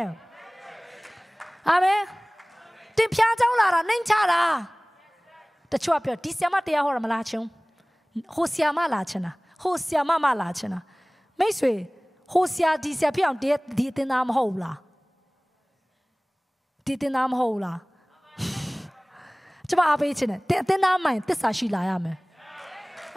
အာမင်တင်ဖျားကြောင်းလာတာနှိမ်ချတာတချို့ကပြောဒီဆီယမတရားဟောတာမလားချင်းဟိုဆီယမလာချင်တာဟိုဆီယမမလာချင်တာမိတ်ဆွေဟိုဆီယာဒီဆီယာဖြစ်အောင်ဒီတင်သားမဟုတ်ဘူးလားဒီတင်သားမဟုတ်ဘူးလားကျမအားပေးချင်တယ်တင်သားမှရင်တစ္ဆာရှိလာရမယ်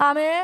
အာမင်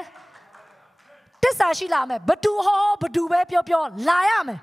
တစ္ဆာရှိလာမယ်ဘသူဟောဘသူပဲပြောပြောလာရမယ်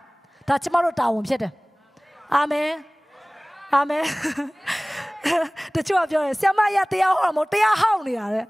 ဒါကျွန်မတို့တာဝန်ဖြစ်တယ်အာမင်အာမင်တချို့ကပြောတယ်ဆ iam မရတရားဟောမှာတရားဟောက်နေတာတဲ့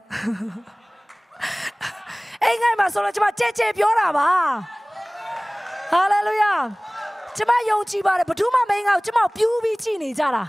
အိမ်ငိုင်းမှာဆိုတော့ကျွန်မကြဲကြဲပြောတာပါဟာလေလုယာကျွန်မယုံကြည်ပါတယ်ဘယ်သူမှမင်းကောက်ကျွန်မပြူးပြီးကြည်နေကြတာ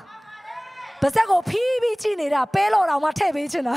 ပါဇက်ကိုဖီးပြီးကြည်နေတာပဲလို့တော့မှထည့်ပေးချင်တာ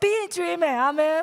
ပြီးရင်ကျွေးမယ်အာမင်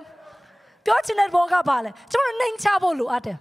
ပြောချင်တဲ့ဘောကပါလေကျွန်တော်နှိမ်ချဖို့လိုအပ်တယ်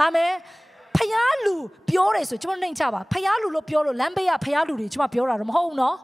အာမင်ဖျားလူပြောတယ်ဆိုကျွန်တော်နှိမ်ချပါဖျားလူလို့ပြောလို့လမ်းဘေးကဖျားလူတွေကျွန်မပြောတာတော့မဟုတ်ဘူးနော်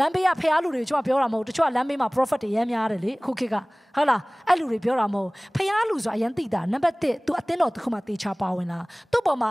လမ်းဘေးကဖះလူတွေကျွန်တော်ပြောတာမဟုတ်တချို့ကလမ်းဘေးမှာ prophet တွေရမ်းများတယ်လေအခုခေတ်ကဟုတ်လားအဲ့လူတွေပြောတာမဟုတ်ဖះလူဆိုအရင်သိတာနံပါတ်1 तू အတင်းတော်တစ်ခုမှတေချာပါဝင်လာသူ့ပေါ်မှာ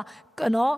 နော်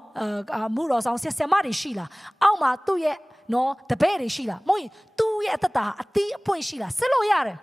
အာမှုတော်ဆောင်ဆက်ဆမတွေရှိလားအောက်မှာသူ့ရဲ့ နော်တပည့်တွေရှိလားမဟုတ်ရင်သူ့ရဲ့အသက်တာအတီးအပွင့်ရှိလားစစ်လို့ရတယ်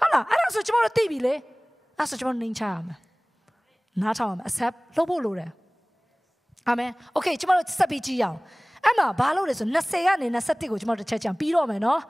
ဟုတ်လားအဲ့ဒါဆိုကျွန်တော်တို့သိပြီလေအဲ့ဆိုကျွန်တော်နှိမ်ချရမယ်နားထောင်ရမယ် accept လုပ်ဖို့လိုတယ်အာမင်โอเคကျွန်တော်တို့ဆက်ပြီးကြည့်ရအောင်အဲ့မှာဘာလို့လဲဆို20ကနေ21ကိုကျွန်တော်တစ်ချက်ချင်ပြီးတော့မယ်နော်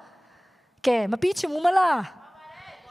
ကဲမပြီးချင်ဘူးမလား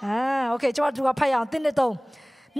အာโอเคကျွန်တော်တို့ကဖတ်ရအောင်တင်းနဲ့သုံး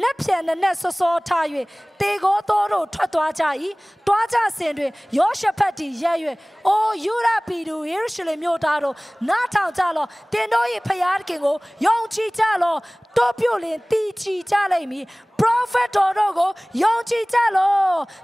နက်ဖြန်နဲ့နက်စောစောထား၍တေကိုသောတို့ထွက်သွားကြ၏တွားကြစဉ်တွင်ယောရှဖတ်တီရက်၍အိုယူရပီတို့ယေရုရှလင်မြို့သားတို့နားထောင်ကြလောတင်တို့၏ဖျားခင်ကိုယုံကြည်ကြလောတို့ပြုလင်တည်ကြည်ကြလိမ့်မည် prophet တော်တို့ကိုယုံကြည်ကြလော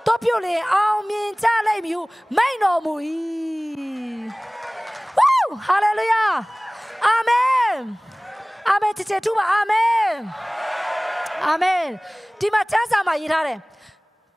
တို့ပြုလင်အောင်မြင်ကြလိမ့်မည်ဟုမိန့်တော်မူ၏ဝူးဟာလေလုယာအာမင်အာမင်တချေတူပါ အာမင်အာမင်ဒီမှာကျမ်းစာမှာရေးထားတယ်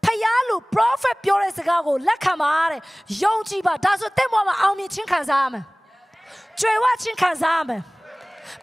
ဖယားလူ prophet ပြောတဲ့စကားကိုလက်ခံပါတဲ့ယုံကြည်ပါဒါဆိုတင့်ဘဝမှာအောင်မြင်ခြင်းခံစားရမယ်ကြွယ်ဝခြင်းခံစားရမယ်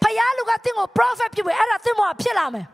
ဖယားလူကတင့်ကို prophet ပြုပြီးအဲ့ဒါတင့်ဘဝဖြစ်လာမယ်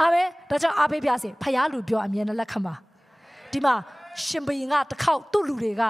အာမင်ဒါကြောင့်အားပေးပြစေဖယားလူပြောအမြဲတမ်းလက်ခံပါဒီမှာရှင်ဘရင်ကတစ်ခေါက်သူ့လူတွေက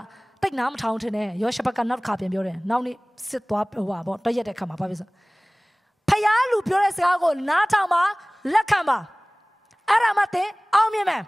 တိတ်နားမထောင်ထင်တယ်ယောရှဘကနောက်တစ်ခါပြန်ပြောတယ်နောက်နေ့စစ်သွားဟိုပါပေါ့တရက်တဲ့ခါမှာဘာဖြစ်စဖယားလူပြောတဲ့စကားကိုနားထောင်ပါ လက်ခံပါအဲ့ဒါမှတင်အောင်မြင်မယ်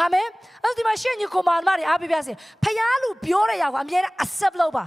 အာမင်အဲ့ဒီမှာရှင်ညီကိုမာမတွေအားပေးပြစေဖယားလူပြောတဲ့ຢာကိုအမြဲတမ်း accept လုပ်ပါ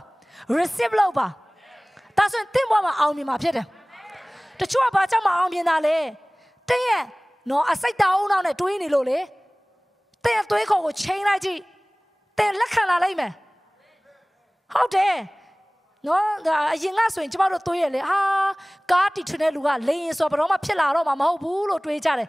receive လုပ်ပါဒါဆိုရင်တင့်ဘဝမှာအောင်မြင်မှာဖြစ်တယ်တချို့ကဘာကြောင့်မအောင်မြင်တာလဲတင်းရဲ့နော်အစိတ်တောင်းအောင်နဲ့တွေးနေလို့လေတင်းရဲ့တွေးခေါ်ကိုချိန်လိုက်ကြည့်တင်းလက်ခံလာလိုက်မယ်ဟုတ်တယ် နော်ဒါအရင်ကဆိုရင်ကျမတို့တွေးရလေဟာကားတီထွင်တဲ့လူကလေရင်ဆိုတော့မှဖြစ်လာတော့မှမဟုတ်ဘူးလို့တွေးကြတယ်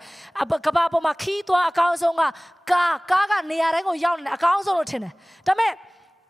ကဘာပေါ်မှာခီးသွားအကောင်းဆုံးကကားကားကနေရာတိုင်းကိုရောက်နေတယ်အကောင်းဆုံးလို့ထင်တယ်ဒါပေမဲ့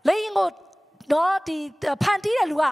လေရင်ကိုနော်ဒီဖန်တီးတဲ့လူက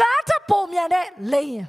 ကားထပုံမြန်တဲ့လေရင်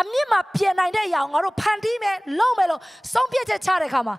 အမြင့်မှာပြင်နိုင်တဲ့အရာငါတို့ဖန်တီးမယ်လုပ်မယ်လို့ဆုံးဖြတ်ချက်ချတဲ့အခါမှာ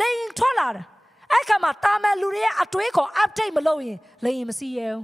လေရင်ထွက်လာတယ်အဲ့ခါမှာတာမန်လူတွေရဲ့အတွေးခေါ် update မလုပ်ရင်လေရင်မစီရဘူး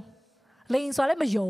လေရင်ဆိုလည်းမယုံ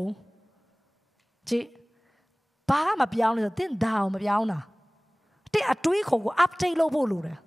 ကြည့်ဘာကမပြောင်းလဲဆိုတင့်ဒါအောင်မပြောင်းတာတင့်အတွေးခေါ်ကို update လုပ်ဖို့လိုတယ်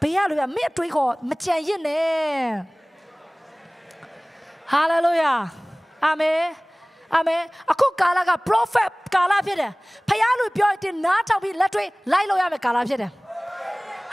ဘေးရလို့ပြမင်းအတွေးခေါ်မကြံရစ်နဲ့ hallelujah အာမင်အာမင်အခုကာလက prophet ကာလဖြစ်တယ်ဖခင်လူပြောရင်နားထောင်ပြီးလက်တွေ့လိုက်လို့ရမယ်ကာလဖြစ်တယ်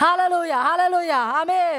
hallelujah hallelujah အာမင်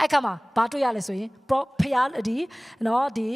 အဲ့ခါမှာဘာတွေ့ရလဲဆိုရင်ဖယားဒီနော်ဒီ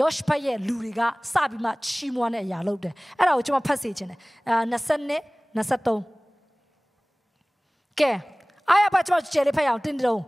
ယောရှဖတ်ရဲ့လူတွေကစပြီးမှချီးမွမ်းတဲ့အရာလုပ်တယ်အဲ့ဒါကိုကျွန်မဖတ်စေချင်တယ်အာ20နဲ့23ကဲအားရပါကျွန်မကျယ်လေးဖတ်ရအောင်တင်းတုံး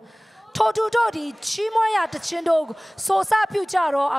ထိုသူတို့ဒီချီးမွမ်းရတခြင်းတို့ဆိုစပြုကြတော့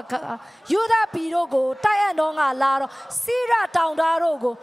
ယူဒပီတို့ကိုတိုက်အံ့တော့ငါလာတော့စိရတောင်သားတို့ကို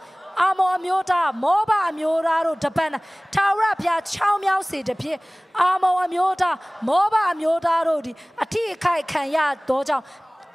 အာမောအမျိုးသားမောဘအမျိုးသားတို့တပန်ထာဝရဘုရားချောင်းမြောင်းစေတဖြစ်အာမောအမျိုးသားမောဘအမျိုးသားတို့ဒီအထိအခိုက်ခံရတော့ကြောင့်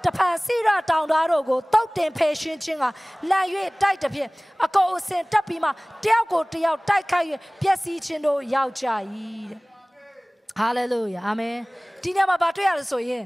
တဖန်စိရတောင်သားတို့ကိုတုတ်တင်ဖယ်ရှင်းခြင်းကလန်၍တိုက်တဖြစ်အကုန်အစင်တက်ပြီးမှတယောက်ကိုတယောက်တိုက်ခိုက်၍ပျက်စီးခြင်းတို့ရောက်ကြ၏တဲ့ဟာလေလုယာအာမင်ဒီနေ့မှာဗာတွေ့ရလို့ဆိုရင်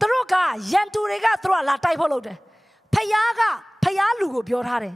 သူတို့ကယန်တူတွေကသူတို့ကလာတိုက်ဖို့လုပ်တယ်ဖယားကဖယားလူကိုပြောထားတယ်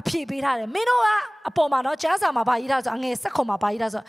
အဖြေပေးထားတယ်မင်းတို့ကအပေါ်မှာတော့ကျမ်းစာမှာဗာရေးထားဆိုအငယ်ဆက်ခွန်မှာဗာရေးထားဆို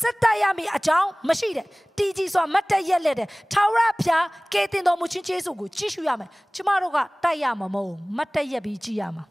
စစ်တိုက်ရမည်အကြောင်းမရှိတယ်တီကြီးဆိုတာမတ်တက်ရက်လက်တယ်ထာဝရဘုရားကယ်တင်တော်မူခြင်းကျေးဇူးကိုကြည့်ရှုရမယ်ကျမတို့ကတိုက်ရမှာမဟုတ်မတ်တက်ရက်ပြီးကြည့်ရမှာ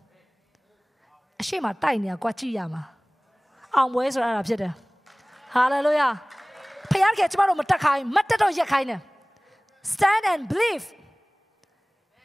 အရှိမတိုက်နေတာကွာကြည့်ရမှာအောင်ပွဲဆိုတာအဲ့ဒါဖြစ်တယ်ဟာလေလုယာဖခင်ကကျမတို့မတက်ခိုင်းမတက်တော့ရက်ခိုင်းတယ် stand and believe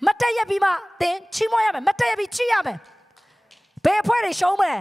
မတက်ရက်ပြီးမှသင်ချီးမွမ်းရမယ်မတက်ရက်ပြီးကြည့်ရမယ် ဘယ်အဖွဲ့တွေရှုံးမလဲ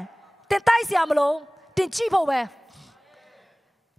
တင်တိုက်စရာမလိုတင်ကြည့်ဖို့ပဲ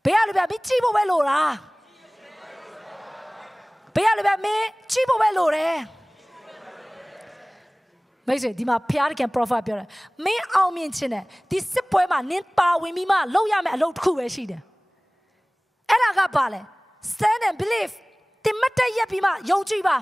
ဘယ်ရလဲဗျမင်းကြည့်ဖို့ပဲလိုလားဘယ်ရလဲဗျမင်းကြည့်ဖို့ပဲလိုတယ်မိတ်ဆွေဒီမှာဖျားကန် prophet ပြောတယ်မင်းအောင်မြင်ခြင်းနဲ့ဒီစစ်ပွဲမှာနင်းပါဝင်ပြီးမှလုပ်ရမယ့်အလုပ်တစ်ခုပဲရှိတယ်အဲ့ဒါကပါလဲ stand and believe တင်မတက်ရက်ပြီးမှယုံကြည်ပါ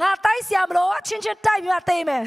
ငါတိုက်စရာမလိုအချင်းချင်းတိုက်ပြီးမှသိမယ်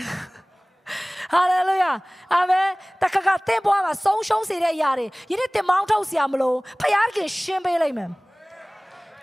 ဟာလေလုယာအာမင်တခါကတင်းပွားမှာဆုံးရှုံးစေတဲ့အရာတွေယနေ့တင်မောင်းထုတ်စရာမလိုဖခင်ကရှင်းပေးလိုက်မယ်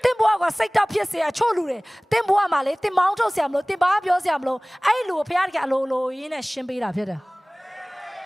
တင်ဘွားကစိတ်တဖြစ်เสียချို့လူတွေတင်ဘွားမှာလေတင်မောင်းထုတ်เสียမလို့တင်ပါပြောเสียမလို့အဲ့လူကိုဖခင်ကအလိုလိုရင်းနဲ့ရှင်းပေးတာဖြစ်တယ်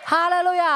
ဟာလေလုယာ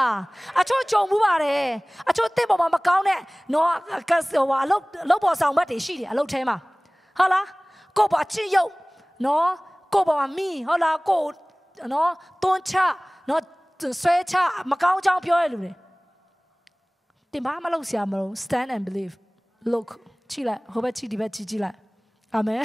အချို့ကြုံမှုပါတယ်အချို့တင့်ပေါ်မှာမကောင်းတဲ့နော်ကဟိုအလုတ်အလုတ်ပေါ်ဆောင်ဘတ်တွေရှိတယ်အလုတ်ထဲမှာဟုတ်လားကိုပေါ်အချင်းရုပ်နော်ကိုပေါ်မှာမိဟုတ်လားကို နော်တွန်းချနော်ဆွဲချမကောင်းကြောင်းပြောရလူတွေတင်ဘာမလုပ်ဆရာမလို့ stand and believe look ကြည့်လိုက်ဟိုဘက်ကြည့်ဒီဘက်ကြည့်ကြည့်လိုက်အာမင်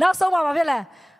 နောက်ဆုံးမှာမဖြစ်လဲ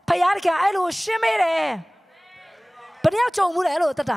ဖယားတခင်အဲ့လိုရှင်းမေးတယ်ဘယ်တယောက်ကြုံမှုလဲအဲ့လိုတတ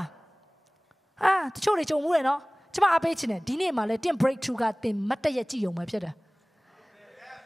အာတချို့တွေကြုံမှုတယ်နော်ကျမအပေးချင်တယ်ဒီနေ့မှာလဲတင် break through ကတင်မတ်တက်ရကြည့်ရုံပဲဖြစ်တယ်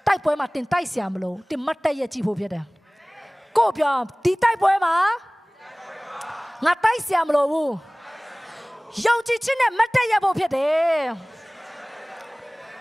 တိုက်ပွဲမှာတင်တိုက်ဆရာမလို့တင်မတ်တက်ရကြည့်ဖို့ဖြစ်တယ်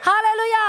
ဟာလေလုယာ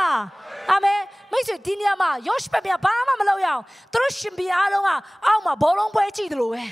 အာမင်မိတ်ဆွေဒီနေရာမှာယောရှုဘက်ဘာမှမလုပ်ရအောင်သူတို့ရှင်ပြအားလုံးကအောက်မှာဘောလုံးပွဲကြည့်တယ်လို့ပဲ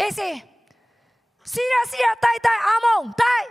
အေးစေးစီရစီရတိုက်တိုက်အာမုံတိုက်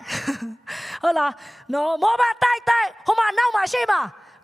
ဟုတ်လားနော်မောဘတိုက်တိုက်ဟိုမှာနောက်မှာရှေ့မှာ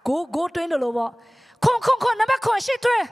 ကိုကိုတွင်းတယ်လို့ပေါ့ခွန်ခွန်ခွန်နံပါတ်ခွန်ရှေ့တွင်း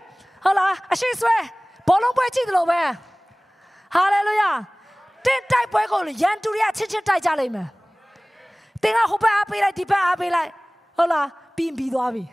ဟုတ်လားအရှိဆွဲဘောလုံးပွဲကြည့်တယ်လို့ပဲဟာလေလုယာတင်းတိုက်ပွဲကိုရန်တူရချစ်ချစ်တိုက်ကြလိမ့်မယ်တင်းကဟိုဘက်အားပေးလိုက်ဒီဘက်အားပေးလိုက်ဟုတ်လားပြီးပြီးသွားပြီ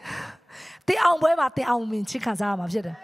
တင်းအောင်ပွဲမှာတင်းအောင်မြင်ချစ်ခံစားရမှာဖြစ်တယ်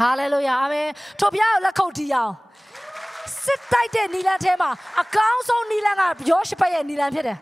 ဟာလေလုယာအာမင်ထို့ဘုရားကိုလက်ခုပ်တီးအောင်စစ်တိုက်တဲ့နီလန်ထဲမှာအကောင်းဆုံးနီလန်ကယောရှဘရဲ့နီလန်ဖြစ်တယ်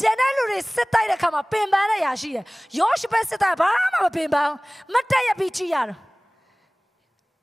ကျန်တဲ့လူတွေစစ်တိုက်တဲ့ခါမှာပင်ပန်းတဲ့ရာရှိတယ်ယောရှဘစစ်တိုက်ဘာမှမပင်ပန်းမတက်ရပြီးကြည့်ရတယ်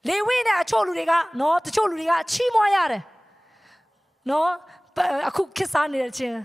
လေဝိနဲ့အချို့လူတွေကနော်တချို့လူတွေကချီးမွမ်းရတယ်နော်အခုခစ်စားနေတဲ့ချင်း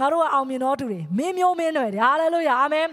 ငါတို့ကအောင်မြင်တော်သူတွေမင်းမျိုးမင်းတွေဟာလေလုယာအာမင်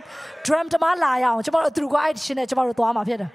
drum တမလာရအောင်ကျွန်တော်တို့အတူကအဲ့ဒီရှင်နဲ့ကျွန်တော်တို့သွားမှာဖြစ်တယ်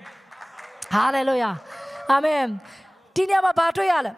ဟာလေလုယာအာမင်ဒီနေရာမှာဘာတွေ့ရလဲ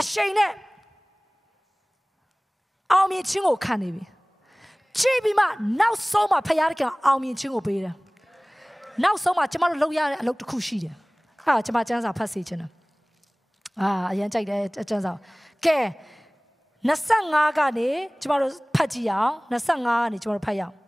အရှိန်နဲ့အောင်မြင်ခြင်းကိုခံနေပြီကြည့်ပြီးမှနောက်ဆုံးမှဖခင်ကအောင်မြင်ခြင်းကိုပေးတယ်နောက်ဆုံးမှကျမတို့လုပ်ရတဲ့အလုပ်တစ်ခုရှိတယ် ဟာကျမကျန်းစာဖတ်စီခြင်းတယ်အာအရင်ကြိုက်တယ်ကျန်းစာကဲ25ကနေကျမတို့ဖတ်ကြည့်အောင်25ကနေကျမတို့ဖတ်ရအောင်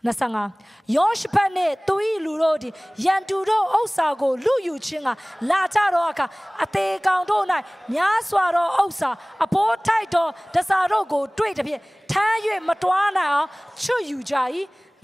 25ယောရှဖတ်နဲ့သူ၏လူတို့ဒီရန်တူတို့ဥစ္စာကိုလူယူခြင်းကလာကြတော့အခါအသေးကောင်တို့၌များစွာသောဥစ္စာအဘိုးထိုက်သောတစားတို့ကိုတွေ့တဲ့ဖြင့်ထမ်း၍မတွားနိုင်အောင်ချွတ်ယူကြ၏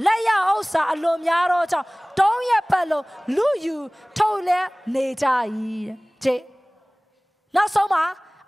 လက်ရဥစ္စာအလွန်များသောကြောင့်တောင်းရပတ်လုံးလူယူထုတ်လဲနေကြ၏တဲ့နောက်ဆုံးမှာ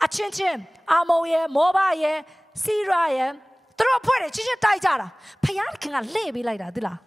အချင်းချင်းအာမုံရဲ့မောဘရဲ့စီရာရဲ့သူတို့အဖွဲ့တွေချင်းချင်းတိုက်ကြတာဖယားခင်ကလှည့်ပေးလိုက်တာသိလား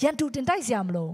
ရန်တူတင်တိုက်စရာမလို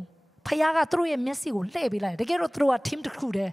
ဖယားကသူတို့ရဲ့မျက်စိကိုလှည့်ပေးလိုက်တကယ်တော့သူတို့က team တစ်ခုတည်း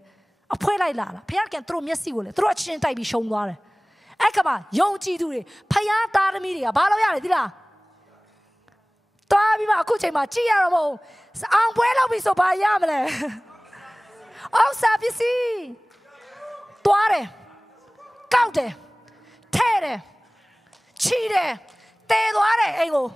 အဖွဲလိုက်လာတာဖယားကသူတို့မျက်စိကိုလေသူတို့အချင်းတိုက်ပြီးရှုံသွားတယ်အဲ့ကမှယုံကြည်သူတွေဖယားသားသမီးတွေကဘာလုပ်ရလဲသိလား တွားပြီးမှအခုချိန်မှာကြည့်ရတော့မဟုတ်အောင်ပွဲလုပ်ပြီးဆိုဘာရမလဲအောက်စာပစ္စည်းတွားတယ်ကောက်တယ်ထဲ့တယ်ချီတယ်တဲသွားတယ်အိမ်ကို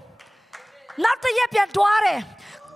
နောက်တစ်ရက်ပြန်တွားတယ်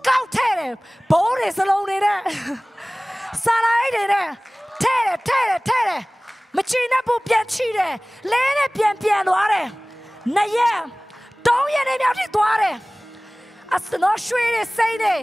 ကောက်ထဲ့တယ်ဘိုးတွေစလုံးနေတဲ့ဆာလိုက်တွေနဲ့ထဲ့တယ်ထဲ့တယ်ထဲ့တယ်မချီနဲ့ဘူးပြန်ချီတယ်လဲနဲ့ပြန်ပြန်သွားတယ်နှစ်ရက်တောင်းရက်နဲ့မြောက်ထိသွားတယ် အစနောရွှေတွေစိမ့်တွေ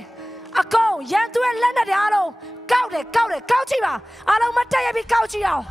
အကုန်ရန်သူရဲ့လက်နဲ့အားလုံးကောက်တယ်ကောက်တယ်ကောက်ကြည့်ပါအားလုံးမတက်ရပြီးကောက်ကြည့်အောင်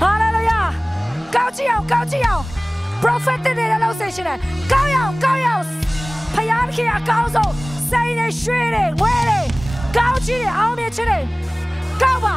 ဟာလေလုယာကောက်ကြည့်အောင်ကောက်ကြည့်အောင် prophet တွေလည်းလုပ်စေရှင်တယ်ကောက်ရအောင်ကောက်ရအောင်ဖယားခင်အကောင်းဆုံးစိတ်နဲ့ရွှေတွေငွေတွေကောက်ကြည့်တယ်အောင်မြင်ခြင်းတွေကောက်ပါ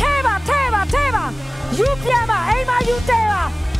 ထဲပါထဲပါထဲပါယူပြန်ပါအိမ်မှာယူတဲပါနောက်တရက်ပြ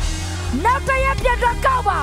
န်တော့ကောက်ပါ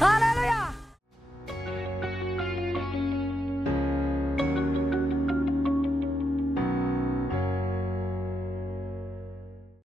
ဟာလေ